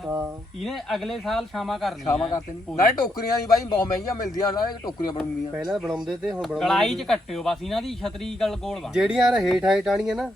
ਇਹਨੇ ਅਗਲੇ ਸਾਲ ਸ਼ਾਮਾ ਕਰਨੀ ਸ਼ਾਮਾਂ ਕਰਦੇ ਨਹੀਂ ਨਾਲੇ ਟੋਕਰੀਆਂ ਦੀ ਬਾਈ ਬਹੁਤ ਮਹਿੰਗੀਆਂ ਮਿਲਦੀਆਂ ਨਾਲੇ ਟੋਕਰੀਆਂ ਬਣੂਗੀਆਂ। ਪਹਿਲਾਂ ਬਣਾਉਂਦੇ ਤੇ ਹੁਣ ਬਣਾਉਂਦੇ ਗਲਾਈ 'ਚ ਕੱਟਿਓ ਬਸ ਇਹਨਾਂ ਦੀ ਛਤਰੀ ਗਲ ਗੋਲ ਬਣ ਜਿਹੜੀਆਂ ਹੇਠ ਹਾਈਟ ਆਣੀਆਂ ਨਾ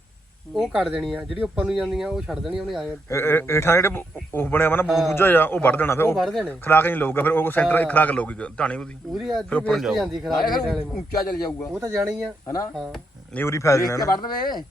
ਉਹ ਕੱਟ ਦੇਣੀਆਂ ਜਿਹੜੀ ਉੱਪਰ ਨੂੰ ਜਾਂਦੀਆਂ ਉਹ ਛੱਡ ਦੇਣੀਆਂ ਉਹਨੇ ਆਏ ਹੇਠਾਂ ਜਿਹੜੇ ਉਹ ਬਣਿਆ ਵਾ ਨਾ ਬੂਝਾ ਜਾ ਉਹ ਵੱਢ ਦੇਣਾ ਫਿਰ ਉਹ ਵੱਢ ਦੇਣੇ। ਖਰਾਕ ਨਹੀਂ ਲਊਗਾ ਫਿਰ ਉਹ ਸੈਂਟਰ ਖਰਾਕ ਲਊਗੀ ਢਾਣੀ ਉਹਦੀ। ਉਹਦੀ ਅੱਜ ਵੇਸਟ ਜਾਂਦੀ ਹੇਠ ਵਾਲੇ ਨੂੰ। ਉੱਚਾ ਚੱਲ ਜਾਊਗਾ। ਉਹ ਤਾਂ ਜਾਣੀ ਆ। ਹਨਾ? ਹਾਂ। ਨਹੀਂ ਉਰੀ ਫੈਲ ਦੇਣਾ ਕੇ ਵੱਢ ਦੇਵੇ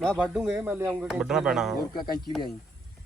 ਮੈਂ ਵੱਢੂਗੇ ਮੈਂ ਲਿਆਉਂਗਾ ਕਿ ਵੱਢਣਾ ਪੈਣਾ। ਹੋਰ ਕਿਆ ਕੈਂਚੀ ਲਿਆਈ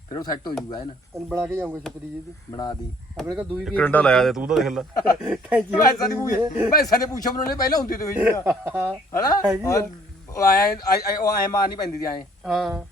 ਫਿਰ ਉਹ ਸੈੱਟ ਹੋ ਜਾਊਗਾ ਇਹਨ ਤੈਨੂੰ ਬਣਾ ਕੇ ਜਾਊਂਗਾ ਛਤਰੀ ਜੀ ਦੀ ਬਣਾ ਦੀ। ਆਪਣੇ ਕੋਲ ਦੂਈ ਵੀ ਕਰੰਡਾ ਲਾਇਆ ਦੇ ਤੂੰ ਤਾਂ ਦੇਖ ਲੈ। ਕੈਂਚੀ ਪੈਸਾ ਦੀ ਪੂਛ ਪੈਸਾ ਦੇ ਪੂਛ ਮਰੋਂ ਪਹਿਲਾਂ ਹੁੰਦੀ ਤੇ ਜੀ ਹਾਂ। ਹਨਾ? ਹੈਗੀ ਆ। ਉਹ ਆਏ ਆਏ- ਉਹ ਆਏ ਮਾਰ ਨਹੀਂ ਪੈਂਦੀ ਦੀ ਆਏ ਹਾਂ।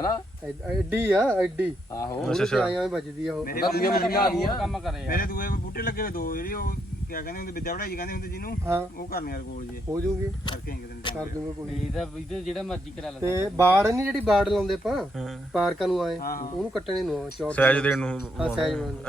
ਹਨਾ? ਐ- ਐਡੀ ਆ ਐਡੀ। ਆਹੋ। ਉਹਦੇ ਤੇ ਆਈਆਂ ਵੀ ਵੱਜਦੀ ਆ ਉਹ। ਉਹਦਾ ਦੂਜੀਆਂ ਮਸ਼ੀਨਾਂ ਆ। ਗਈਆਂ ਕੰਮ ਕਰੇ ਯਾਰ ਮੇਰੇ ਦੂਏ ਬੂਟੇ ਲੱਗੇ ਹੋਏ ਦੋ ਜਿਹੜੀ ਉਹ ਕਿਆ ਕਹਿੰਦੇ ਹੁੰਦੇ ਵਿਦਿਆ ਪੜਾਈ ਕਹਿੰਦੇ ਹੁੰਦੇ ਜਿਹਨੂੰ ਹਾਂ। ਉਹ ਕਰਨੇ ਯਾਰ ਕੋਲ ਜੇ। ਹੋ ਜੂਗੀ। ਕਰਕੇ ਆਏਂਗੇ ਤੈਨੂੰ ਕਰ ਦੂੰਗਾ ਕੋਈ ਇਹਦਾ ਇਹਦਾ ਜਿਹੜਾ ਮਰਜ਼ੀ ਕਰਾ ਲੈ ਤੇ ਬਾੜ ਨਹੀਂ ਜਿਹੜੀ ਬਾੜ ਲਾਉਂਦੇ ਆਪਾਂ? ਹੂੰ। ਪਾਰਕਾਂ ਨੂੰ ਆਏ। ਹਾਂ। ਉਹਨੂੰ ਕੱਟਣੇ ਨੂੰ ਚੌੜ ਸਹਿਜ ਦੇਣ ਨੂੰ ਹਾਂ ਸਹਿਜ ਨੂੰ।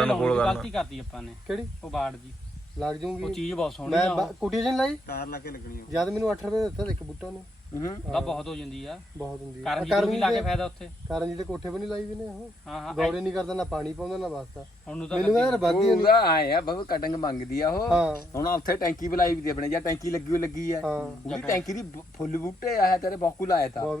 ਕੋਲ ਕਰਨਾ। ਗਲਤੀ ਕਰਤੀ ਆਪਾਂ ਨੇ। ਕਿਹੜੀ? ਉਹ ਬਾੜ ਦੀ। ਲੱਗ ਉਹ ਜੂਗੀ ਚੀਜ਼ ਬਹੁਤ ਸੋਹਣੀ ਮੈਂ ਆ ਬਾ- ਕੁਟੀ ਜਨ ਲਾਈ? ਤਾਰ ਲਾ ਕੇ ਲੱਗਣੀ ਉਹ ਜਦ ਮੈਨੂੰ 8 ਰੁਪਏ ਦਾ ਦਿੱਤਾ ਇੱਕ ਬੂਟਾ ਨੇ ਹੂੰ ਉਹਦਾ ਬਹੁਤ ਹੋ ਜਾਂਦੀ ਆ। ਬਹੁਤ ਹੁੰਦੀ ਹੈ ਕਰਮ ਜੀ ਨੂੰ ਵੀ ਲਾ ਕੇ ਫਾਇਦਾ ਉੱਥੇ। ਕਾਰਨ ਜੀ ਦੇ ਕੋਠੇ 'ਤੇ ਨਹੀਂ ਲਾਈ ਵੀ ਨੇ ਉਹ। ਹਾਂ ਹਾਂ ਗੌਰੇ ਨਹੀਂ ਕਰਦਾ ਨਾ ਪਾਣੀ ਪਾਉਂਦਾ ਨਾ ਵਾਸਤਾ ਹੁਣ ਨੂੰ ਤਾਂ ਮੈਨੂੰ ਕਹਿੰਦਾ ਵੱਧਦੀ ਹੁੰਦੀ ਉਹਦਾ ਆਏ ਆ ਬਹੁਤ ਕਟਿੰਗ ਮੰਗਦੀ ਆ ਉਹ। ਹਾਂ। ਹੁਣ ਉੱਥੇ ਟੈਂਕੀ ਬੁਲਾਈ ਵੀ ਤੇ ਆਪਣੇ ਜਾਂ ਟੈਂਕੀ ਲੱਗੀ ਹੋਈ ਲੱਗੀ ਆ। ਹਾਂ। ਉਹਦੀ ਟੈਂਕੀ ਦੀ ਬ- ਫੁੱਲ ਬੂਟੇ ਆਇਆ ਤੇਰੇ ਬੌਕੂ ਲਾਇਆ ਤਾ। ਬਹੁਤ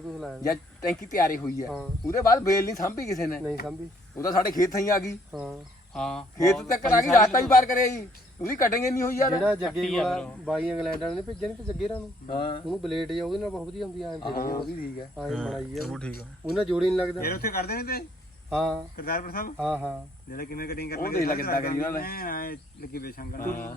ਕੁਝ ਲਾਇਆ। ਜਾਂ ਟੈਂਕੀ ਤਿਆਰੀ ਹੋਈ ਆ। ਹਾਂ। ਉਹਦੇ ਬਾਅਦ ਬੇਲ ਨਹੀਂ ਸਾਂਭੀ ਕਿਸੇ ਨੇ। ਨਹੀਂ ਸੰਭੀ। ਉਹ ਤਾਂ ਸਾਡੇ ਖੇਤ ਥਈ ਆ ਗਈ। ਹਾਂ। ਹਾਂ। ਖੇਤ ਤੱਕ ਆ ਗਈ ਰਾਸਤਾ ਵੀ ਪਾਰ ਕਰਿਆ ਜੀ। ਉਹਦੀ ਕਟਿੰਗ ਹੀ ਨਹੀਂ ਹੋਈ ਯਾਰ ਜਿਹੜਾ ਜੱਗੇ ਉਹ। ਬਾਈ ਇੰਗਲੈਂਡ ਵਾਲੇ ਨੇ ਭੇਜਿਆ ਨਹੀਂ ਤੇ ਜੱਗੇ ਰਾਂ ਨੂੰ। ਹਾਂ। ਉਹਨੂੰ ਬਲੇਡ ਜਾਂ ਉਹਦੇ ਨਾਲ ਬਹੁਤ ਵਧੀਆ ਹੁੰਦੀ ਐ ਹਾਂ ਉਹ ਵੀ ਠੀਕ ਹੈ ਆਏ ਬਣਾਈ ਆ। ਉਹ ਠੀਕ ਆ। ਉਹਨਾਂ ਜੋੜੀ ਨਹੀਂ ਲੱਗਦਾ। ਫਿਰ ਉੱਥੇ ਕਰਦੇ ਨੇ ਤੇ? ਹਾਂ। ਕਰਤਾਰਪੁਰ ਸਾਹਿਬ ਹਾਂ ਹਾਂ। ਜਿਹੜਾ ਕਿਵੇਂ ਕਟਿੰਗ ਉਹ ਕਰਨਾ ਦੇਖ ਲੈ ਕਿੱਦਾਂ ਕਰੀ ਉਹਨਾਂ ਨੇ। ਨੇ ਲੱਗੀ ਬੇਸ਼ੰਗਣਾ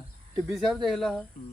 ਟਿੱਬੀ ਸਾਹਿਬ ਦੇਖ ਲਾ। ਹੂੰ।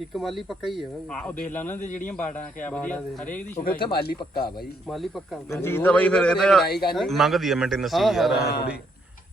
ਇੱਕ ਮਾਲੀ ਪੱਕਾ ਹੀ ਹੈ ਆ ਉਹ ਦੇਖ ਲੈ ਉਹਨਾਂ ਦੇ ਜਿਹੜੀਆਂ ਬਾੜਾਂ ਕਿਆ ਵਧੀਆ। ਹਰੇਕ ਦੀ ਉਹ ਉੱਥੇ ਮਾਲੀ ਪੱਕਾ ਆ ਬਾਈ? ਮਾਲੀ ਪੱਕਾ। ਚੀਜ਼ ਤਾਂ ਬਾਈ ਫਿਰ ਕਰਨੀ। ਮੰਗਦੀ ਆ ਮੇਨਟੇਨੈਂਸ ਯਾਰ ਥੋੜੀ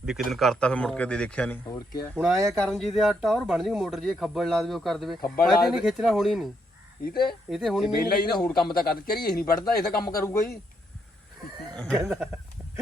ਵੀ ਇੱਕ ਦਿਨ ਕਰਤਾ ਫਿਰ ਮੁੜ ਕੇ ਦੇ ਦੇਖਿਆ ਨਹੀਂ ਹੋਰ ਕੀ ਹੁਣ ਆਇਆ ਕਰਮਜੀਤ ਦੇ ਆਟਾ ਔਰ ਬਣ ਜੂ ਮੋਟਰ ਜੀ ਖੱਬਲ ਲਾ ਦੇਵੇ ਉਹ ਕਰ ਦੇਵੇ। ਲਾ ਤੇ ਨਹੀਂ ਖਿੱਚਣਾ ਹੋਣੀ ਨਹੀਂ ਇਹ ਤੇ ਇਹ ਤੇ ਹੋਣੀ ਇਹ ਵੇਲਾ ਹੀ ਨਾ ਹੋਰ ਕੰਮ ਤਾਂ ਕਰ ਚਰੀ ਇਹ ਨਹੀਂ ਪੜਦਾ ਇਹ ਤਾਂ ਕੰਮ ਕਰੂਗਾ ਹੀ।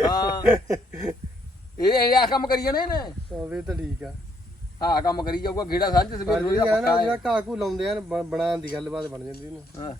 ਹਾਂ। ਇਹ ਇਹ ਆ ਕੰਮ ਕਰੀ ਜਾਣੇ ਨੇ ਹੋਵੇ ਤਾਂ ਠੀਕ ਆ। ਹਾਂ ਕੰਮ ਕਰੀ ਜਾਊਗਾ ਗੇੜਾ ਸਾਂਝ ਸਵੇਰ ਰੋਜ਼ ਦਾ ਪੱਕਾ ਜਿਹੜਾ ਘੂ ਲਾਉਂਦੇ ਆ ਬਣਾਉਣ ਦੀ ਗੱਲਬਾਤ ਬਣ ਜਾਂਦੀ ਨਾ। ਹਾਂ।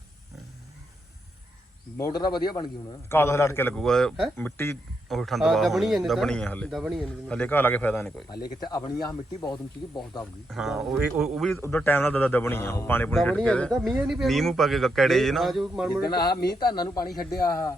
ਮੋਟਰ ਤਾਂ ਵਧੀਆ ਬਣ ਗਈ ਹੁਣ। ਘਾਹ ਦਾ ਲੜ ਕੇ ਲੱਗੂਗਾ। ਮਿੱਟੀ ਉਹ ਠੰਡ ਹਾਂ ਬਾਹਰ ਦਬਣੀ ਹੈ ਨਹੀਂ ਦਬਣੀ ਹੈ ਹਲੇ। ਦਬਣੀ ਹੈ ਨਹੀਂ ਹਲੇ ਘਾਹ ਲਾ ਕੇ ਫਾਇਦਾ ਨਹੀਂ ਕੋਈ। ਹਾਲੇ ਕਿਤੇ ਆਪਣੀ ਆ ਮਿੱਟੀ ਬਹੁਤ ਉੱਚੀ ਦੀ ਬਹੁਤ ਆਉਗੀ ਹਾਂ। ਉਹ ਇਹ- ਉਹ ਉਹ ਵੀ ਉਧਰ ਟਾਈਮ ਨਾਲ ਦਦਾ ਦਬਣੀ ਆ ਉਹ ਪਾਣੀ ਪੂਣੀ ਛੱਡ ਦਬਣੀ ਹੈ ਕੇ ਤਾਂ ਮੀਂਹ ਨਹੀਂ ਪਿਆ ਮੀਂਹ ਮੂੰਹ ਪਾ ਕੇ ਕੜੇ ਜੇ ਨਾ। ਆ ਜੋ ਜਿੱਦਣ ਮੀਂਹ ਧਾਨਾਂ ਨੂੰ ਪਾਣੀ ਛੱਡਿਆ ਆ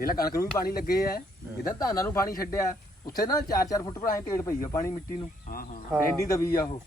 ਇਹਲਾ ਕਣਕ ਨੂੰ ਵੀ ਪਾਣੀ ਲੱਗੇ ਆ ਜਿੱਦਾਂ ਧਾਨਾਂ ਨੂੰ ਪਾਣੀ ਛੱਡਿਆ ਉੱਥੇ ਨਾ 4-4 ਫੁੱਟ ਪਰ ਐ ਟੇੜ ਪਈ ਆ ਪਾਣੀ ਮਿੱਟੀ ਨੂੰ। ਹਾਂ। ਹਾਂ ਹਾਂ। ਐਂਡੀ ਦਬੀ ਆ ਉਹ।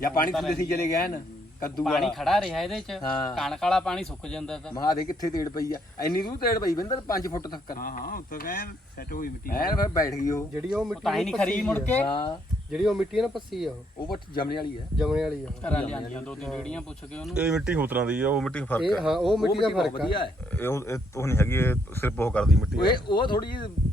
ਜਾਂ ਪਾਣੀ ਥੱਲੇ ਸੀ ਚਲੇ ਗਿਆ ਨਾ। ਕੱਦੂ ਪਾਣੀ ਵਾਲਾ। ਖੜਾ ਰਿਹਾ ਇਹਦੇ ਚ ਹਾਂ। ਕਣਕ ਵਾਲਾ ਪਾਣੀ ਸੁੱਕ ਜਾਂਦਾ ਤਾਂ। ਮਹਾ ਦੇ ਕਿੱਥੇ ਤੇੜ ਪਈ ਆ। ਐਨੀ ਦੂਰ ਤੇੜ ਪਈ ਬਿੰਦਰ 5 ਫੁੱਟ ਤੱਕ। ਹਾਂ ਹਾਂ ਉੱਥੇ ਗਏ ਸੈੱਟ ਹੋਈ ਮਿੱਟੀ ਐਨ ਫਿਰ ਬੈਠ ਗਈ ਉਹ। ਜਿਹੜੀ ਉਹ ਉਹ ਮਿੱਟੀ ਤਾਂ ਹੀ ਨਹੀਂ ਪੱਸੀ ਖਰੀ ਮੁੜ ਆ। ਕੇ। ਹਾਂ। ਜਿਹੜੀ ਉਹ ਮਿੱਟੀ ਹੈ ਨਾ ਪੱਸੀ ਆ ਉਹ। ਉਹ ਬਟ ਜਮਣੇ ਵਾਲੀ ਹੈ ਜਮਣੇ ਵਾਲੀ ਆ। ਘਰਾਂ ਲਿਆਂਦੀਆਂ ਦੋ ਤਿੰਨ ਜਿਹੜੀਆਂ ਪੁੱਛ ਕੇ ਉਹਨੂੰ। ਇਹ ਮਿੱਟੀ ਹੋਰ ਤਰ੍ਹਾਂ ਦੀ ਆ ਉਹ ਮਿੱਟੀ ਫ਼ਰਕ ਇਹ ਆ। ਹਾਂ ਉਹ ਮਿੱਟੀ ਦਾ ਬਹੁਤ ਫ਼ਰਕ ਆ। ਵਧੀਆ ਹੈ। ਇਹ ਉਹ ਇਹ ਉਹ ਨਹੀਂ ਹੈਗੀ ਇਹ ਸਿਰਫ ਉਹ ਕਰਦੀ ਮਿੱਟੀ ਉਹ ਉਹ ਥੋੜੀ ਜਿਹੀ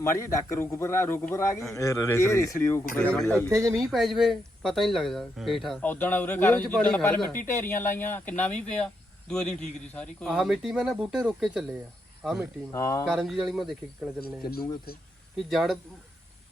ਮਾੜੀ ਡੱਕ ਰੁਕ ਪਰ ਆ ਰੁਕ ਪਰ ਆ ਗਈ। ਇਹ ਇਹ ਰੇਸਲੀ ਰੇਸਲੀ ਰੁਕ ਪਰ ਆ ਗਈ ਇੱਥੇ ਜੇ ਮੀਂਹ ਪੈ ਜਵੇ ਪਤਾ ਨਹੀਂ ਲੱਗਦਾ ਹੇਠਾਂ। ਉਦਣ ਉਰੇ ਉਹਦੇ ਪਾਣੀ ਜਿੱਦਣ ਪਰ ਖੜਦਾ। ਮਿੱਟੀ ਢੇਰੀਆਂ ਲਾਈਆਂ ਕਿੰਨਾ ਮੀਂਹ ਪਿਆ। ਦੂਏ ਦਿਨ ਠੀਕ ਦੀ ਸਾਰੀ ਕੋਈ ਆਹ ਮਿੱਟੀ ਮੈਂ ਨਾ ਬੂਟੇ ਰੋਕ ਕੇ ਚੱਲੇ ਆ ਆਹ ਮਿੱਟੀ ਨੂੰ। ਹਾਂ। ਕਰਮਜੀਤ ਵਾਲੀ ਮੈਂ ਦੇਖੇ ਕਿੱਕਣਾ ਚੱਲਣੇ ਆ। ਚੱਲੂਗੇ ਉੱਥੇ। ਕਿ ਜੜ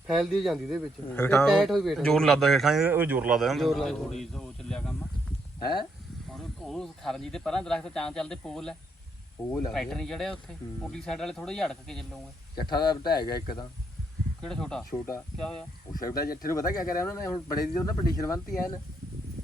ਫੈਲਦੀ ਜਾਂਦੀ ਦੇ ਵਿੱਚ। ਇਹ ਟਾਈਟ ਹੋਈ ਬੈਠਾ ਜੋਰ ਲੱਗਦਾ ਹੇਠਾਂ ਇਹ ਉਹ ਜੋਰ ਲੱਗਦਾ ਹੁੰਦਾ। ਥੋੜੀ ਉਹ ਚੱਲਿਆ ਕੰਮ। ਹੈ? ਉਹ ਉਹ ਖਰਜੀ ਦੇ ਪਰਾਂ ਦਰਖਤ ਚਾਂ ਚੱਲਦੇ ਪੋਲ ਹੈ। ਉਹ ਲੱਗ ਟਰੈਕਟਰ ਨਹੀਂ ਚੜਿਆ ਉੱਥੇ? ਉਡੀ ਸਾਈਡ ਵਾਲੇ ਥੋੜੇ ਝੜਕ ਕੇ ਚੱਲੋਗੇ ਚੱਠਾ ਦਾ ਢਹਿ ਗਿਆ ਇੱਕ ਤਾਂ ਕਿਹੜਾ ਛੋਟਾ? ਛੋਟਾ। ਕੀ ਹੋਇਆ? ਉਹ ਛੋਟਾ ਜੱਠੇ ਨੂੰ ਪਤਾ ਕੀ ਕਰਿਆ ਉਹਨਾਂ ਨੇ? ਹੁਣ ਬੜੇ ਦੀ ਉਹਨਾਂ ਪਟੀਸ਼ਨ ਬੰਨਤੀ ਐ ਨਾ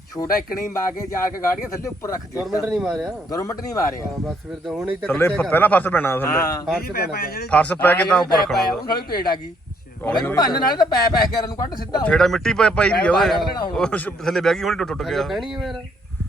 ਛੋਟਾ ਇੱਕ ਨਹੀਂ ਮਾ ਕੇ ਚਾਰ ਕੇ ਗਾੜੀਆਂ ਥੱਲੇ ਉੱਪਰ ਰੱਖ ਦਿੱਤਾ। ਗਵਰਨਮੈਂਟ ਨਹੀਂ ਮਾਰਿਆ। ਗਵਰਨਮੈਂਟ ਨਹੀਂ ਮਾਰਿਆ। ਹਾਂ ਬਸ ਫਿਰ ਤਾਂ ਹੁਣ ਹੀ ਤਾਂ ਥੱਲੇ ਕੱਚਾ ਪਹਿਲਾਂ ਫਰਸ਼ ਪੈਣਾ ਥੱਲੇ। ਹਾਂ। ਫਰਸ਼ ਪੈਣਾ ਜਿਹੜੇ। ਫਰਸ਼ ਪੈ ਕੇ ਤਾਂ ਉੱਪਰ ਰੱਖਣਾ। ਉਹ ਥੋੜੀ ਟੇੜ ਆ ਗਈ। ਉਹਨੇ ਭੰਨ ਨਾਲ ਤਾਂ ਪੈ ਪੈ ਕੇ ਰਨ ਕੱਢ ਸਿੱਧਾ। ਹੋ ਜਿਹੜਾ ਮਿੱਟੀ ਪਈ ਪਈ ਵੀ ਆ ਉਹਦੇ। ਉਹ ਥੱਲੇ ਬਹਿ ਗਈ ਹੁਣ ਟੁੱਟ ਟੁੱਟ ਗਿਆ। ਹੈ ਮੇਰਾ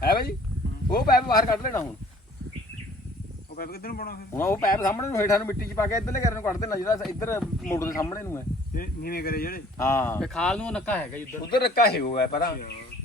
ਹੈ ਬਾਈ ਉਹ ਪੈਪ ਬਾਹਰ ਕੱਢ ਲੈਣਾ ਹੁਣ। ਉਹ ਪੈਪ ਕਿੱਧਰ ਨੂੰ ਪਾਉਣਾ ਫਿਰ? ਹੁਣ ਉਹ ਪੈਪ ਸਾਹਮਣੇ ਨੂੰ ਹੇਠਾਂ ਨੂੰ ਮਿੱਟੀ 'ਚ ਪਾ ਕੇ ਇੱਧਰਲੇ ਘਰ ਨੂੰ ਕੱਢ ਦੇਣਾ ਜਿਹੜਾ ਇੱਧਰ ਮੋਟਰ ਦੇ ਸਾਹਮਣੇ ਨੂੰ ਹੈ। ਜਿਹੜੇ ਨੀਵੇਂ ਕਰੇ ਜਿਹੜੇ? ਹਾਂ। ਤੇ ਖਾਲ ਨੂੰ ਉਹ ਨੱਕਾ ਹੈਗਾ ਜੀ ਉੱਧਰ। ਉਧਰ ਰੱਖਾ ਹੈ ਉਹ ਹੈ ਪਰਾਂ।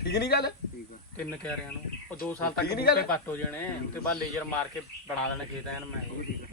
ਠੀਕ ਨਹੀਂ ਗੱਲ? ਠੀਕ ਆ। ਤਿੰਨ ਕਿਆਰਿਆਂ ਨੂੰ। ਉਹ 2 ਸਾਲ ਤੱਕ ਠੀਕ ਨੀ ਗੱਲ? ਬੂਟੇ ਪੱਟ ਹੋ ਜਾਣੇ। ਤੇ ਬਾਅਦ ਲੇਜ਼ਰ ਮਾਰ ਕੇ ਬਣਾ ਦੇਣਾ ਖੇਤ ਐਨ ਮੈਂ।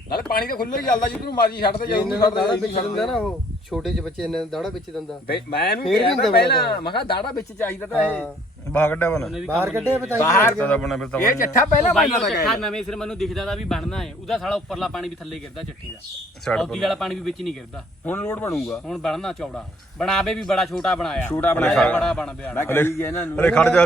ਨਾਲੇ ਪਾਣੀ ਤਾਂ ਖੁੱਲ੍ਹਾ ਹੀ ਚੱਲਦਾ ਜਿੱਧਰ ਮਰਜ਼ੀ ਛੱਡ ਤੇ ਜੇ ਇਹਨਾਂ ਜਾਊਗੀ ਦਾ ਦਾੜਾ ਵਿੱਚ ਦਿੰਦਾ ਨਾ ਉਹ। ਛੋਟੇ ਜਿਹੇ ਬੱਚੇ ਇਹਨਾਂ ਦਾ ਦਾੜਾ ਵਿੱਚ ਦਿੰਦਾ। ਬਈ ਮੈਂ ਇਹਨੂੰ ਫੇਰ ਕਿਹਾ ਤਾਂ ਪਹਿਲਾਂ ਮੈਂ ਕਿਹਾ ਦਾੜਾ ਵਿੱਚ ਚਾਹੀਦਾ ਤਾਂ ਇਹ। ਹਾਂ। ਬਾਹਰ ਕੱਢਿਆ ਬਣਾ ਉਹਨੇ ਵੀ ਬਾਹਰ ਕੱਢੇ ਬਤਾਈ ਬਾਹਰ ਤਾਂ ਬਣਾ ਫਿਰ ਤਾਂ ਇਹ ਚੱਠਾ ਪਹਿਲਾਂ ਬਾਈ ਬਣਨਾ ਉਹ ਚੱਠਾ ਲੱਗਾ ਨਵੇਂ ਸਿਰ ਮੈਨੂੰ ਦਿਖਦਾ ਦਾ ਵੀ ਬਣਨਾ ਹੈ। ਉਹਦਾ ਸਾਲਾ ਉੱਪਰਲਾ ਪਾਣੀ ਵੀ ਥੱਲੇ ਗਿਰਦਾ ਚੱਠੇ ਦਾ। ਔਦੀ ਵਾਲਾ ਪਾਣੀ ਵੀ ਵਿੱਚ ਨਹੀਂ ਗਿਰਦਾ। ਹੁਣ ਲੋਡ ਬਣੂਗਾ। ਹੁਣ ਬਣਨਾ ਚੌੜਾ। ਬਣਾਵੇ ਵੀ ਬੜਾ ਛੋਟਾ ਬਣਾਇਆ। ਛੋਟਾ ਬਣਾਇਆ। ਬੜਾ ਬਣ ਬਿਆੜਾ ਮੈਂ ਕਹੀ ਇਹਨਾਂ ਨੂੰ। ਅਰੇ ਖੜ ਜਾ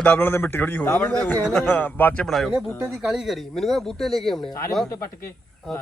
ਦਬਲਣ ਦੇ ਮਿੱਟੀ ਥੋੜੀ ਹੋ। ਹਾਂ, ਬਾਅਦ ਚ ਬਣਾਇਓ। ਇਹਨੇ ਬੂਟੇ ਦੀ ਕਾਲੀ ਕਰੀ। ਮੈਨੂੰ ਕਹਿੰਦਾ ਬੂਟੇ ਲੈ ਕੇ ਆਉਣੇ ਆ। ਸਾਰੇ ਬੂਟੇ ਪੱਟ ਕੇ ਹਾਂ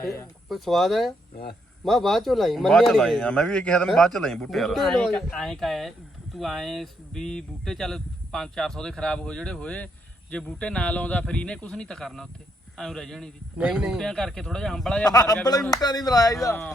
ਕੋਈ ਸਵਾਦ ਆਇਆ? ਹਾਂ। ਮੈਂ ਬਾਅਦ ਚੋਂ ਲਾਈ ਬਾਅਦ ਮੰਨਿਆ ਚ ਨਹੀਂ ਮੈਂ ਵੀ ਇਹ ਕਿਹਾ ਤਾਂ ਮੈਂ ਬਾਅਦ ਚ ਲਾਈ ਬੂਟੇ ਯਾਰ ਆਏ ਆਏ ਕਾਏ ਤੂੰ ਆਏ ਵੀ ਬੂਟੇ ਚੱਲ 5-400 ਦੇ ਖਰਾਬ ਹੋ ਜਿਹੜੇ ਹੋਏ ਜੇ ਬੂਟੇ ਨਾ ਲਾਉਂਦਾ ਫਿਰ ਇਹਨੇ ਕੁਝ ਨਹੀਂ ਤਾਂ ਕਰਨਾ ਉੱਥੇ। ਐਂ ਰਹਿ ਜਾਣੀ ਸੀ ਨਹੀਂ, ਨਹੀਂ। ਬੂਟਿਆਂ ਕਰਕੇ ਥੋੜਾ ਜਿਹਾ ਅੰਬਲਾ ਜਿਹਾ ਮਾਰ ਗਿਆ ਅੰਬਲੇ ਬੂਟਾ ਨਹੀਂ ਮਰਾਇਆ ਇਹਦਾ। ਹਾਂ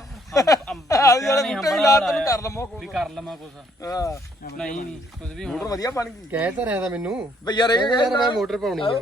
ਆਹ ਜਿਹੜੇ ਬੂਟੇ ਹੀ ਹੰਬਲਾ ਲਾ ਤੈਨੂੰ ਲਾਇਆ। ਕਰ ਲਵਾਂ ਵੀ ਕਰ ਲਵਾਂ ਕੁਛ। ਹਾਂ। ਨਹੀਂ ਨਹੀਂ ਕੁਝ ਵੀ ਮੋਟਰ ਹੁਣ। ਵਧੀਆ ਬਣ ਗਈ। ਕਹਿ ਤਾਂ ਰਿਹਾ ਤਾਂ ਮੈਨੂੰ। ਬਈ ਯਾਰ ਇਹ ਕਹਿੰਦਾ ਯਾਰ ਮੈਂ ਮੋਟਰ ਪਾਉਣੀ ਆ।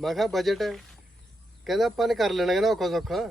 ਮੈਂ ਕਿਹਾ ਬਜਟ ਕਹਿੰਦਾ ਆਪਾਂ ਨੇ ਕਰ ਲੈਣਾ ਕਹਿੰਦਾ ਔਖਾ ਸੌਖਾ।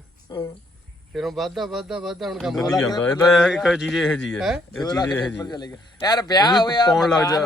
ਫਿਰ ਉਹ ਵਾਧਾ ਵਾਧਾ ਵਾਧਾ ਹੁਣ ਕੰਮ ਵਧੀ ਜਾਂਦਾ ਇਹ ਤਾਂ ਇੱਕ ਚੀਜ਼ ਇਹ ਜੀ। ਹੈ? ਇਹ ਚੀਜ਼ ਇਹ ਜੀ ਯਾਰ ਵਿਆਹ ਹੋਇਆ ਪਾਉਣ ਲੱਗ ਜਾ।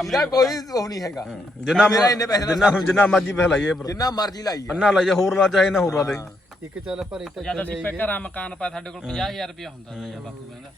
ਇਹਦਾ ਕੋਈ ਉਹ ਨਹੀਂ ਹੈਗਾ। ਜਿੰਨਾ ਪੈਸੇ ਜਿੰਨਾ ਜਿੰਨਾ ਮਰਜ਼ੀ ਫੈਲਾਈਏ ਪਰ। ਜਿੰਨਾ ਮਰਜ਼ੀ ਲਾਈਏ। ਅੰਨਾ ਲਾਈਏ ਹੋਰ ਲਾ ਚਾਹੇ ਨਾ ਹੋਰ ਲਾ ਦੇ। ਇੱਕ ਚੱਲ ਰੇਤਾ ਜਦ ਚੱਲੇ ਅਸੀਂ ਪੇ ਘਰਾਂ ਮਕਾਨ ਪਾ ਸਾਡੇ ਕੋਲ 50000 ਰੁਪਇਆ ਹੁੰਦਾ ਸੀ ਬਾਪੂ ਕਹਿੰਦਾ।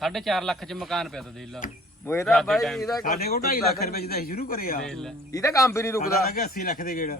4.5 ਲੱਖ ਚ ਮਕਾਨ ਪਿਆ ਤਾਂ ਦੇ ਲਾ। ਉਹ ਇਹਦਾ ਬਾਈ ਇਹਦਾ ਸਾਡੇ ਕੋਲ 2.5 ਲੱਖ ਰੁਪਏ ਜਿਹਦਾ ਸ਼ੁਰੂ ਕਰਿਆ ਇਹਦਾ ਕੰਮ ਵੀ ਨਹੀਂ ਰੁਕਦਾ। ਲੱਗਾ 80 ਲੱਖ ਦੇ ਗੇੜ।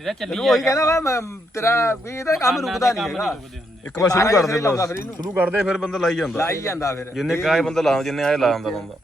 ਇਹਦਾ ਚੱਲੀ ਇਹਨੂੰ ਉਹੀ ਕਹਿੰਦਾ ਵਾ ਮੈਂ ਤੇਰਾ ਵੀ ਇਹਦਾ ਕੰਮ ਰੁਕਦਾ ਨਹੀਂ ਹੈਗਾ। ਇੱਕ ਵਾਰ ਸ਼ੁਰੂ। ਬਸ ਸ਼ੁਰੂ ਕਰਦੇ ਫਿਰ ਬੰਦਾ ਲਾਈ ਜਾਂਦਾ। ਲਾਈ ਜਾਂਦਾ ਫਿਰ। ਜਿੰਨੇ ਕਾਏ ਬੰਦਾ ਲਾ ਜਿੰਨੇ ਆਏ ਲਾ ਜਾਂਦਾ ਬੰਦਾ।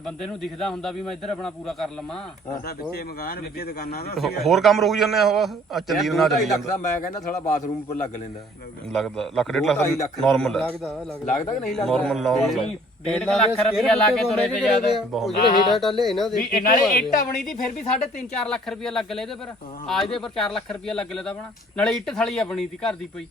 ਤੇ ਬੰਦੇ ਨੂੰ ਦਿਖਦਾ ਹੁੰਦਾ ਵੀ ਮੈਂ ਇੱਧਰ ਆਪਣਾ ਪੂਰਾ ਕਰ ਲਵਾਂ। ਸਾਡਾ ਵਿੱਚੇ ਮਕਾਨ ਵਿੱਚੇ ਦੁਕਾਨਾਂ ਦਾ ਹੋ- ਹੋਰ ਕੰਮ ਰੁਕ ਜਾਂਦੇ ਆ ਉਹ ਆ ਚੱਲੀ ਨਾ ਚੱਲੀ ਲੱਗਦਾ ਜਾਂਦਾ। ਮੈਂ ਕਹਿੰਦਾ ਥੋੜਾ ਬਾਥਰੂਮ ਉੱਪਰ ਲੱਗ ਲੈਂਦਾ। ਲੱਗਦਾ ਲੱਖ ਡੇਢ ਢਾਈ ਲੱਖ ਲੱਖ ਨਾਰਮਲ ਹੈ। ਲੱਗਦਾ ਲੱਗਦਾ। ਲੱਗਦਾ ਕਿ ਨਹੀਂ ਲੱਗਦਾ? ਨਾਰਮਲ ਨਾਰਮਲ ਡੇਢ ਕੁ ਲੱਖ ਰੁਪਇਆ ਲਾ ਕੇ ਤੁਰੇ ਤੇ ਜ਼ਿਆਦਾ। ਉਹ ਜਿਹੜੇ ਹੇਠਾਂ ਟਾਲੇ ਇਹਨਾਂ ਦੇ ਵੀ ਨਾਲੇ ਇੱਟ ਬਣੀ ਦੀ ਫਿਰ ਵੀ 3.5 4 ਲੱਖ ਰੁਪਇਆ ਲੱਗ ਲੈ ਇਹਦੇ ਪਰ। ਆਜ ਦੇ ਪਰ 4 ਲੱਖ ਰੁਪਇਆ ਲੱਗ ਲੈਦਾ ਬਣਾ ਨਾਲੇ ਇੱਟ ਥਲੀ ਆ ਬਣੀ ਦੀ ਘਰ ਦੀ ਪਈ।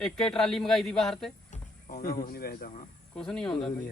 ਇੱਕੇ ਟਰਾਲੀ ਮੰਗਾਈ ਦੀ ਬਾਹਰ ਤੇ। ਆਉਂਦਾ ਕੁਝ ਨਹੀਂ ਵੇਚਦਾ ਹੁਣ। ਕੁਝ ਨਹੀਂ ਆਉਂਦਾ ਬਈ।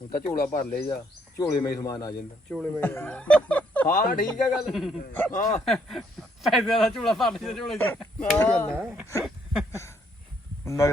ਹੁਣ ਤਾਂ ਝੋਲਾ ਭਰ ਲੈ ਜਾ। ਝੋਲੇ ਮੇਂ ਸਮਾਨ ਆ ਜਾਂਦਾ। ਚੋਲੇ ਮੈਂ ਜਾਂਦਾ। ਹਾਂ ਠੀਕ ਹੈ ਗੱਲ। ਹਾਂ। ਪੈਸੇ ਦਾ ਝੋਲਾ ਭਰ ਦੇ ਝੋਲੇ ਚ ਹੈ।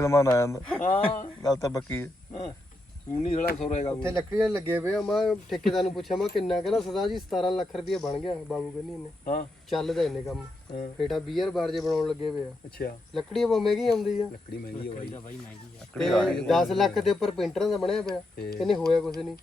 ਜ਼ਮਾਨਾ ਆ। ਜਾਂਦਾ। ਹਾਂ। ਗੱਲ ਤਾਂ ਬੱਕੀ ਹੈ ਹਾਂ। ਹੁਣ ਨਹੀਂ ਥੋੜਾ ਸੋਰੇਗਾ ਤੇ ਲੱਕੜੀਆਂ ਲੱਗੇ ਪਏ ਆ ਮੈਂ ਠੇਕੇਦਾਰ ਨੂੰ ਪੁੱਛਿਆ ਮੈਂ ਕਿੰਨਾ ਕਹਿੰਦਾ ਸਦਾ ਜੀ 17 ਲੱਖ ਰੁਪਏ ਬਣ ਗਿਆ ਬਾਬੂ ਕਹਿੰਦੀ ਇਹਨੇ। ਹਾਂ। ਚੱਲਦਾ ਇੰਨੇ ਕੰਮ। ਹਾਂ। ਹੇਠਾਂ 20 ਬਾਰ ਜੇ ਬਣਾਉਣ ਲੱਗੇ ਪਏ ਆ। ਅੱਛਾ। ਲੱਕੜੀ ਬਹੁਤ ਮਹਿੰਗੀ ਆਉਂਦੀ ਆ ਲੱਕੜੀ ਮਹਿੰਗੀ ਹੈ ਬਾਈ। ਬਾਈ ਮਹਿੰਗੀ ਆ। ਤੇ 10 ਲੱਖ ਦੇ ਉੱਪਰ ਪੇਂਟਰਾਂ ਦਾ ਬਣਿਆ ਪਿਆ। ਇਹਨੇ ਹੋਇਆ ਕੁਝ ਨਹੀਂ।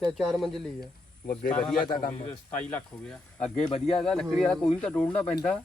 ਤੇ ਚਾਰ ਮੰਜ਼ਲੀ ਆ। ਅੱਗੇ ਵਧੀਆ ਤਾਂ ਕੰਮ। 27 ਲੱਖ ਹੋ ਗਿਆ। ਅੱਗੇ ਵਧੀਆ ਲੱਕੜੀ ਵਾਲਾ ਕੋਈ ਨਹੀਂ ਤਾਂ ਟੋੜਨਾ ਪੈਂਦਾ।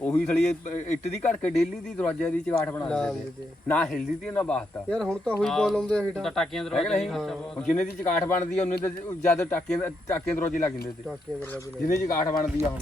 ਉਹੀ ਥਲੀ ਇੱਟ ਦੀ ਘੜ ਕੇ ਡੇਲੀ ਦੀ ਦਰਵਾਜ਼ੇ ਦੀ ਚਗਾਠ ਬਣਾ ਦਿੰਦੇ ਤੇ। ਨਾ ਹਿਲਦੀ ਤੀ ਨਾ ਬਾਸਤਾ ਯਾਰ ਹੁਣ ਤਾਂ ਹੋਈ ਪਾ ਲਾਉਂਦੇ ਆ ਹੇਠਾਂ। ਤਾਂ ਟਾਕੀਆਂ ਹੈ ਕਿ ਦਰਵਾਜ਼ੇ ਨਹੀਂ? ਹੁਣ ਜਿੰਨੇ ਦੀ ਚਗਾਠ ਬਣਦੀ ਆ ਉਹਨੇ ਤੇ ਜ਼ਿਆਦਾ ਟਾਕੀਆਂ ਟਾਕੀਆਂ ਦਰਵਾਜ਼ੇ ਲੱਗ ਜਾਂਦੇ ਤੇ। ਦੇ ਜਿੰਨੇ ਚਗਾਠ ਬਣਦੀ ਆ ਹੁਣ।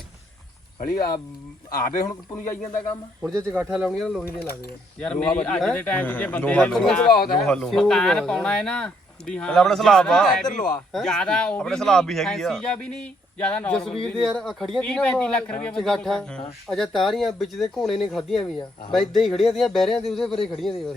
ਹਲੀ ਆਪੇ ਹੁਣ ਉੱਪਰ ਨੂੰ ਜਾਈ ਜਾਂਦਾ ਕੰਮ। ਹੁਣ ਜੇ ਚਗਾਠਾ ਲਾਉਣੀਆਂ ਲੋਹੀ ਦੇ ਲੱਗ ਗਿਆ ਯਾਰ ਮੇਰੀ ਅੱਜ ਦੇ ਟਾਈਮ 'ਚ ਜੇ ਬੰਦੇ ਲੋਹਾ ਨੇ ਲੋਹਾ ਸੁਭਾਅ ਹੁੰਦਾ ਲੋਹਾ ਲੋਹਾ। ਮਕਾਨ ਪਾਉਣਾ ਹੈ ਨਾ ਵੀ ਹਾਂ। ਆਪਣੇ ਸਲਾਬ ਆ। ਇੱਧਰ ਲਵਾ। ਜ਼ਿਆਦਾ ਉਹ ਆਪਣੇ ਸਲਾਬ ਵੀ ਹੈਗੀ ਆ। ਫੈਂਸੀ ਜਾਂ ਵੀ ਨਹੀਂ। ਜ਼ਿਆਦਾ ਨਾਰਮਲ ਜਸਵੀਰ ਦੇ ਯਾਰ ਆਹ ਖੜੀਆਂ ਸੀ 35 ਲੱਖ ਰੁਪਏ ਨਾ ਚਗਾਠਾ ਅਜਾ ਤਾਰੀਆਂ ਵਿੱਚ ਦੇ ਘੋਣੇ ਨੇ ਖਾਧੀਆਂ ਵੀ ਆ ਬਈ ਇਦਾਂ ਹੀ ਖੜੀਆਂ ਦੀਆਂ ਬਹਿਰਿਆਂ ਦੇ ਉਹਦੇ ਪਰੇ ਖੜੀਆਂ ਸੀ ਬਸ।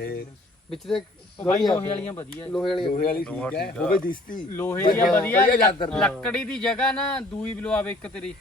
ਵਿੱਚ ਦੇ ਗਲੀਆਂ। ਲੋਹੇ ਵਾਲੀਆਂ ਵਧੀਆ। ਲੋਹੇ ਵਾਲੀਆਂ। ਲੋਹੇ ਵਾਲੀ ਠੀਕ ਹੈ। ਹੋਵੇ ਦਿਸਤੀ। ਲੋਹੇ ਦੀਆਂ ਵਧੀਆ। ਵਧੀਆ ਚਾਦਰ ਲੱਕੜੀ ਦੀ ਜਗ੍ਹਾ ਨਾ ਦੂਈ ਬਲਵਾਵੇ ਇੱਕ ਤੇਰੀ।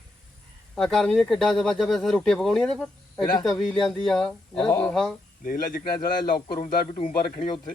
ਆ ਕਰਮੀ ਦੇ ਕਿੱਡਾ ਦਰਵਾਜ਼ਾ ਵੈਸੇ ਰੋਟੀਆਂ ਪਕਾਉਣੀਆਂ ਤੇ ਪਰ ਐਡੀ ਤਵੀ ਲਿਆਂਦੀ ਆ ਜਿਹੜਾ ਹਾਂ ਦੇਖ ਲੈ ਜਿੱਕਣਾ ਜਿਹੜਾ ਲੋਕਰ ਹੁੰਦਾ ਵੀ ਟੂੰਬਾ ਰੱਖਣੀ ਉੱਥੇ।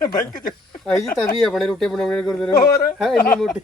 ਬੈਂਕ 'ਚ। ਆਈ ਜੀ ਤਵੀ ਆਪਣੇ ਰੋਟੀਆਂ ਬਣਾਉਣੇ ਗੁਰਦੇ ਨੇ। ਹੋਰ? ਹੈ ਇੰਨੀ ਮੋਟੀ।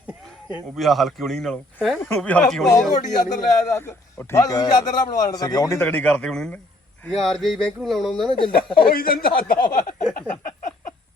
ਉਹ ਵੀ ਆ ਹਲਕੀ ਹੋਣੀ ਨਾਲੋਂ। ਹੈ? ਉਹ ਵੀ ਹਲਕੀ ਹੋਣੀ ਬਹੁਤ ਵੱਡੀ ਚਾਦਰ ਲੈ ਦੱਸ। ਉਹ ਹਾਂ ਠੀਕ ਤੂੰ ਹੈ ਚਾਦਰ ਨਾ ਬਣਵਾ ਲੈਣਾ ਸਿਕਿਉਰਿਟੀ ਤਕੜੀ ਕਰਤੀ ਹੋਣੀ ਨੇ। ਇਹ ਆਰਬੀਆਈ ਬੈਂਕ ਨੂੰ ਲਾਉਣਾ ਹੁੰਦਾ ਨਾ ਜਿੰਦਾ। ਉਹੀ ਤੈਨੂੰ ਦੱਸਦਾ ਵਾ।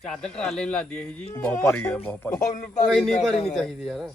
ਚਾਦਰ ਟਰਾਲੇ ਨੂੰ ਲਾਦੀ ਇਹ ਜੀ। ਬਹੁਤ ਭਾਰੀ ਹੈ ਬਹੁਤ ਭਾਰੀ। ਇੰਨੀ ਭਾਰੀ ਨਹੀਂ ਚਾਹੀਦੀ ਯਾਰ।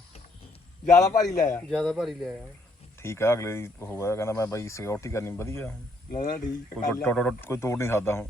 ਜ਼ਿਆਦਾ ਭਾਰੀ ਲਾਇਆ ਜ਼ਿਆਦਾ ਭਾਰੀ ਲਿਆਇਆ ਠੀਕ ਹੈ ਅਗਲੇ ਹੋ ਗਿਆ ਕਹਿੰਦਾ ਮੈਂ ਬਾਈ ਸਿਕਿਉਰਿਟੀ ਕਰਨੀ ਵਧੀਆ। ਲੱਗਦਾ ਠੀਕ। ਕੋਈ ਟੋ- ਟੋ- ਟੋ- ਕੋਈ ਤੋੜ ਨਹੀਂ ਸਕਦਾ ਹੁਣ।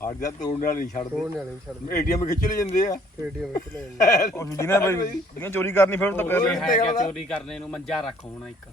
ਹਟ ਜਾ ਤੋੜਨ ਵਾਲਾ ਨਹੀਂ ਛੱਡਦੇ। ਤੋੜਨ ਵਾਲੇ ਨਹੀਂ ਛੱਡਦੇ। ਏਟੀਐਮ ਖਿੱਚ ਲੈ ਜਾਂਦੇ ਆ। ਏਟੀਐਮ ਵਿੱਚ ਲੈ ਜਾਂਦੇ ਉਹ ਜਿਹਨੇ ਬਾਈ ਜਿਹਨੇ ਚੋਰੀ ਕਰਨੀ ਫਿਰ ਉਹ ਤਾਂ ਕਰ ਲੈ ਹੈ। ਕਿ ਚੋਰੀ ਕਰਨੇ ਨੂੰ ਮੰਜਾ ਰੱਖ ਹੋਣਾ ਇੱਕ।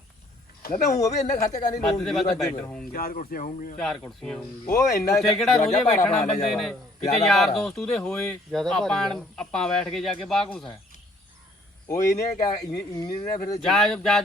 ਨਾ ਤਾਂ ਉਹ ਵੀ ਇੰਨਾ ਖਰਚਾ ਕਰਨੀ ਵੱਧ ਲੋੜ ਦੇ ਵੱਧ ਬੈਠਰ ਹੋਣਗੇ। ਚਾਰ ਕੁਰਸੀਆਂ ਹੋਣਗੀਆਂ। ਚਾਰ ਕੁਰਸੀਆਂ ਹੋਣਗੀਆਂ। ਉਹ ਇੰਨਾ ਉੱਥੇ ਕਿਹੜਾ ਰੋਜ਼ੇ ਬੈਠਣਾ ਬੰਦੇ ਨੇ। ਕਿਤੇ ਯਾਰ ਦੋਸਤ ਉਹਦੇ ਹੋਏ ਆਪਾਂ ਆਪਾਂ ਬੈਠ ਕੇ ਜਾ ਕੇ ਬਾਹ ਕੁਛ ਹੈ ਉਹ ਇਹਨੇ ਕਹਾ ਇਹਨੇ ਨੇ ਫਿਰ ਜ਼ਿਆਦਾ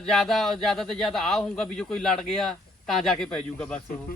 ਜ਼ਿਆਦਾ ਤੇ ਜ਼ਿਆਦਾ ਆ ਹੋਊਗਾ ਵੀ ਜੇ ਕੋਈ ਲੜ ਗਿਆ ਤਾਂ ਜਾ ਕੇ ਪੈ ਜਾਊਗਾ ਬਸ ਉਹ।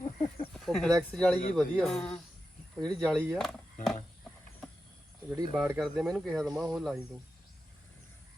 ਉਹ ਫਲੈਕਸ ਜਾਲੀ ਜੀ ਵਧੀਆ। ਉਹ ਜਿਹੜੀ ਜਾਲੀ ਆ ਹਾਂ। ਜਿਹੜੀ ਬਾੜ ਕਰਦੇ ਮੈਨੂੰ ਕਿਹਾ ਤਾਂ ਮੈਂ ਉਹ ਲਾਈ ਤੂੰ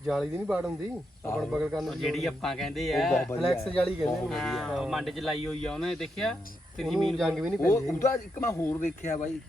ਜਾਲੀ ਦੀ ਨਹੀਂ ਬਾੜ ਹੁੰਦੀ ਆਪਣ ਬਗਲ ਕਰਨ ਦੀ ਜਿਹੜੀ ਆਪਾਂ ਕਹਿੰਦੇ ਆ। ਫਲੈਕਸ ਜਾਲੀ ਕਹਿੰਦੇ ਹਾਂ, ਉਹ ਮੰਡ ਚ ਲਾਈ ਹੋਈ ਆ ਉਹਨੇ ਦੇਖਿਆ? ਤੇ ਉਹਨੂੰ ਜ਼ਮੀਨ ਜੰਗ ਵੀ ਨਹੀਂ ਉਹ ਪੈਂਦੀ। ਉਹਦਾ ਇੱਕ ਮੈਂ ਹੋਰ ਦੇਖਿਆ ਬਾਈ।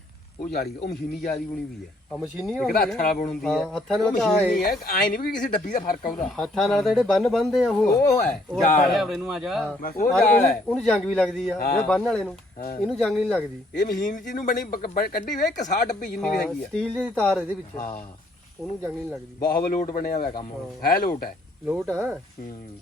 ਉਹ ਜਾਲੀ ਉਹ ਮਸ਼ੀਨੀ ਜਾਲੀ ਬਣੀ ਵੀ ਹੈ ਆ ਮਸ਼ੀਨੀ ਇੱਕ ਤਾਂ ਆ। ਹੱਥਾਂ ਨਾਲ ਬਣ ਹੁੰਦੀ ਹੈ ਹਾਂ, ਹੱਥਾਂ ਉਹ ਨਾਲ ਤਾਂ ਮਸ਼ੀਨੀ ਹੈ ਆਏ ਨਹੀਂ ਵੀ ਕਿਸੇ ਡੱਬੀ ਦਾ ਫ਼ਰਕ ਆ ਉਹਦਾ। ਹੱਥਾਂ ਨਾਲ ਤਾਂ ਜਿਹੜੇ ਬੰਨ ਬੰਨਦੇ ਆ ਉਹ ਉਹ ਹੈ ਜਾਲ। ਲਿਆ ਉਹਨੂੰ ਆ ਜਾ। ਉਹ ਜਾਲ ਉਹਨੂੰ- ਹੈ। ਉਹਨੂੰ ਜੰਗ ਵੀ ਲੱਗਦੀ ਆ ਜਿਹੜੇ ਬੰਨ ਵਾਲੇ ਨੂੰ। ਹਾਂ। ਇਹਨੂੰ ਜੰਗ ਨਹੀਂ ਲੱਗਦੀ। ਇਹ ਮਸ਼ੀਨ ਚ ਇਹਨੂੰ ਬਣੀ ਬ- ਬ- ਕੱਢੀ ਵੇ ਇੱਕ ਸਾਹ ਡੱਬੀ ਜਿੰਨੀ ਵੀ ਹੈਗੀ ਆ। ਸਟੀਲ ਦੀ ਤਾਰ ਇਹਦੇ ਵਿੱਚ। ਹਾਂ। ਉਹਨੂੰ ਜੰਗ ਨਹੀਂ ਲੱਗਦੀ। ਬਹੁਤ ਲੋਟ ਬਣਿਆ ਹੋਇਆ ਕੰਮ ਹੁਣ। ਹੈ। ਲੋਟ ਹੈ। ਲੋਟ ਆ। ਹੂੰ।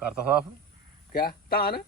ਕਰਤਾ ਸਾਫ਼। ਕਿਆ? ਧਾਨ?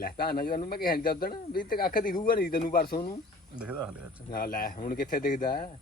ਲੈ ਧਾਨ ਆ ਤੈਨੂੰ ਮੈਂ ਕਿਹਾ ਨਹੀਂ ਉਦਣ ਵੀ ਤੇ ਅੱਖ ਦਿਖੂਗਾ ਨਹੀਂ ਤੈਨੂੰ ਪਰਸੋਂ ਨੂੰ। ਦਿਖਦਾ ਹਲੇ ਅੱਜ। ਨਾ ਲੈ ਹੁਣ ਕਿੱਥੇ ਦਿਖਦਾ?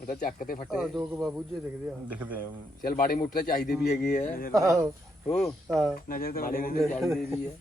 ਉਹ ਤਾਂ ਚੱਕ ਤੇ ਆ ਫੱਟੇ ਦੋ ਕੁ ਬਾਬੂਜੇ ਦਿਖਦੇ ਆ। ਦਿਖਦੇ ਆ। ਚੱਲ ਬਾੜੀ ਮੋਟੇ ਤਾਂ ਚਾਹੀਦੇ ਵੀ ਹੈਗੇ ਆ। ਆਹੋ, ਹੋ ਹਾਂ। ਨਜ਼ਰ ਤਾਂ ਬਾੜੀ ਮੋਟੇ ਚਾਹੀਦੇ ਵੀ ਹੈ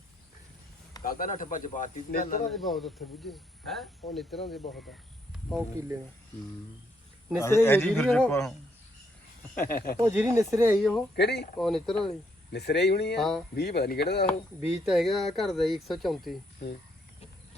ਕੱਲ ਤਾਂ ਨਾ ਠੱਪਾ ਚਪਾਤੀ ਨਿੱਤਰਾਂ ਦੇ ਬਹੁਤ ਉੱਥੇ ਬੁੱਝੇ। ਹੈ? ਉਹ ਨਿੱਤਰਾਂ ਦੇ ਬਹੁਤ ਆ। ਉਹ ਕਿੱਲੇ ਨੇ। ਹੂੰ। ਨਿਸਰੇ ਇਹ ਹੀ ਜੀ ਜਿਹੜੀ ਫਿਰ ਉਹ। ਜਿਹੜੀ ਨਿਸਰੇ ਆਈ ਉਹ। ਕਿਹੜੀ? ਉਹ ਨਿੱਤਰਾਂ ਵਾਲੀ। ਨਿਸਰੇ ਹੀ ਹੋਣੀ ਹਾਂ। 20 ਪਤਾ ਨਹੀਂ ਕਿਹੜਾ ਦਾ ਉਹ। ਬੀਜ ਤਾਂ ਹੈਗਾ ਘਰ ਦਾ ਹੀ 134 ਹੂੰ।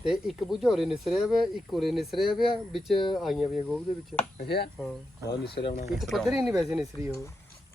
ਤੇ ਇੱਕ ਬੁਝੋਰੇ ਨਿਸਰਿਆ ਪਿਆ ਇੱਕ ਉਰੇ ਨਿਸਰਿਆ ਪਿਆ ਵਿੱਚ ਆਈਆਂ ਪਈਆਂ ਗੋਭ ਦੇ ਵਿੱਚ। ਅੱਛਾ। ਹਾਂ। ਬਹੁਤ ਨਿਸਰੇ ਆਉਣਾ ਇੱਕ ਪੱਧਰ ਹੀ ਨਹੀਂ ਵੈਸੇ ਨਿਸਰੀ ਉਹ।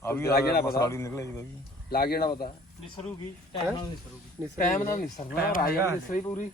ਆ ਵੀ ਲੱਗ ਜਾਣਾ ਆ ਪਤਾ। ਨਿਕਲੇ ਜੀ ਬਾਈ। ਲੱਗ ਜਾਣਾ ਪਤਾ। ਨਿਸਰੂਗੀ ਟਾਈਮ ਨਾਲ ਨਿਸਰੂਗੀ। ਨਿਸਰੀ ਟਾਈਮ ਨਾਲ ਨਿਸਰਨਾ ਰਾਜਾ ਨਿਸਰੀ ਪੂਰੀ।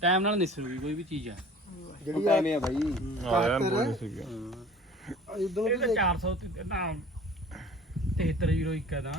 ਟਾਈਮ ਨਾਲ ਨਿਸਰੂਗੀ ਕੋਈ ਵੀ ਚੀਜ਼ ਆ। ਜਿਹੜੀ ਹੈ ਬਾਈ। ਆ ਬੋਲ ਨਹੀਂ ਸੀਗਾ ਉਦੋਂ ਇਹ ਤਾਂ 400 ਤੇ- ਨਾ 7301 ਦਾ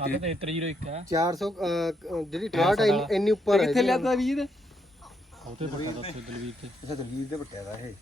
ਆਹ 7301 ਆ 400 ਅਹ, ਜਿਹੜੀ 68 ਇੰਨੀ- ਇੰਨੀ ਉੱਪਰ ਹੈ ਕਿੱਥੇ ਲਿਆਦਾ ਵੀਰ? ਉਹਤੇ ਪੱਕਾ ਦੱਸੋ ਦਲਵੀਰ ਤੇ। ਅੱਛਾ ਦਲਵੀਰ ਦੇ ਵੱਟਿਆ ਦਾ ਇਹ।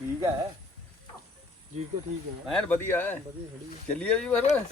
ਠੀਕ ਹੈ। ਜੀ ਤਾਂ ਠੀਕ ਹੈ। ਐਨ ਵਧੀਆ ਹੈ। ਵਧੀਆ ਖੜੀ ਹੈ। ਚੱਲੀਏ ਜੀ ਫਿਰ।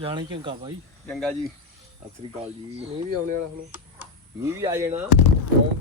ਜਾਣੀ ਚੰਗਾ ਬਾਈ। ਚੰਗਾ ਜੀ। ਸਤਿ ਸ੍ਰੀ ਅਕਾਲ ਜੀ। ਮੀਂਹ ਵੀ ਆਉਣੇ ਵਾਲਾ ਹੁਣ। ਮੀਂਹ ਵੀ ਆ ਜਾਣਾ।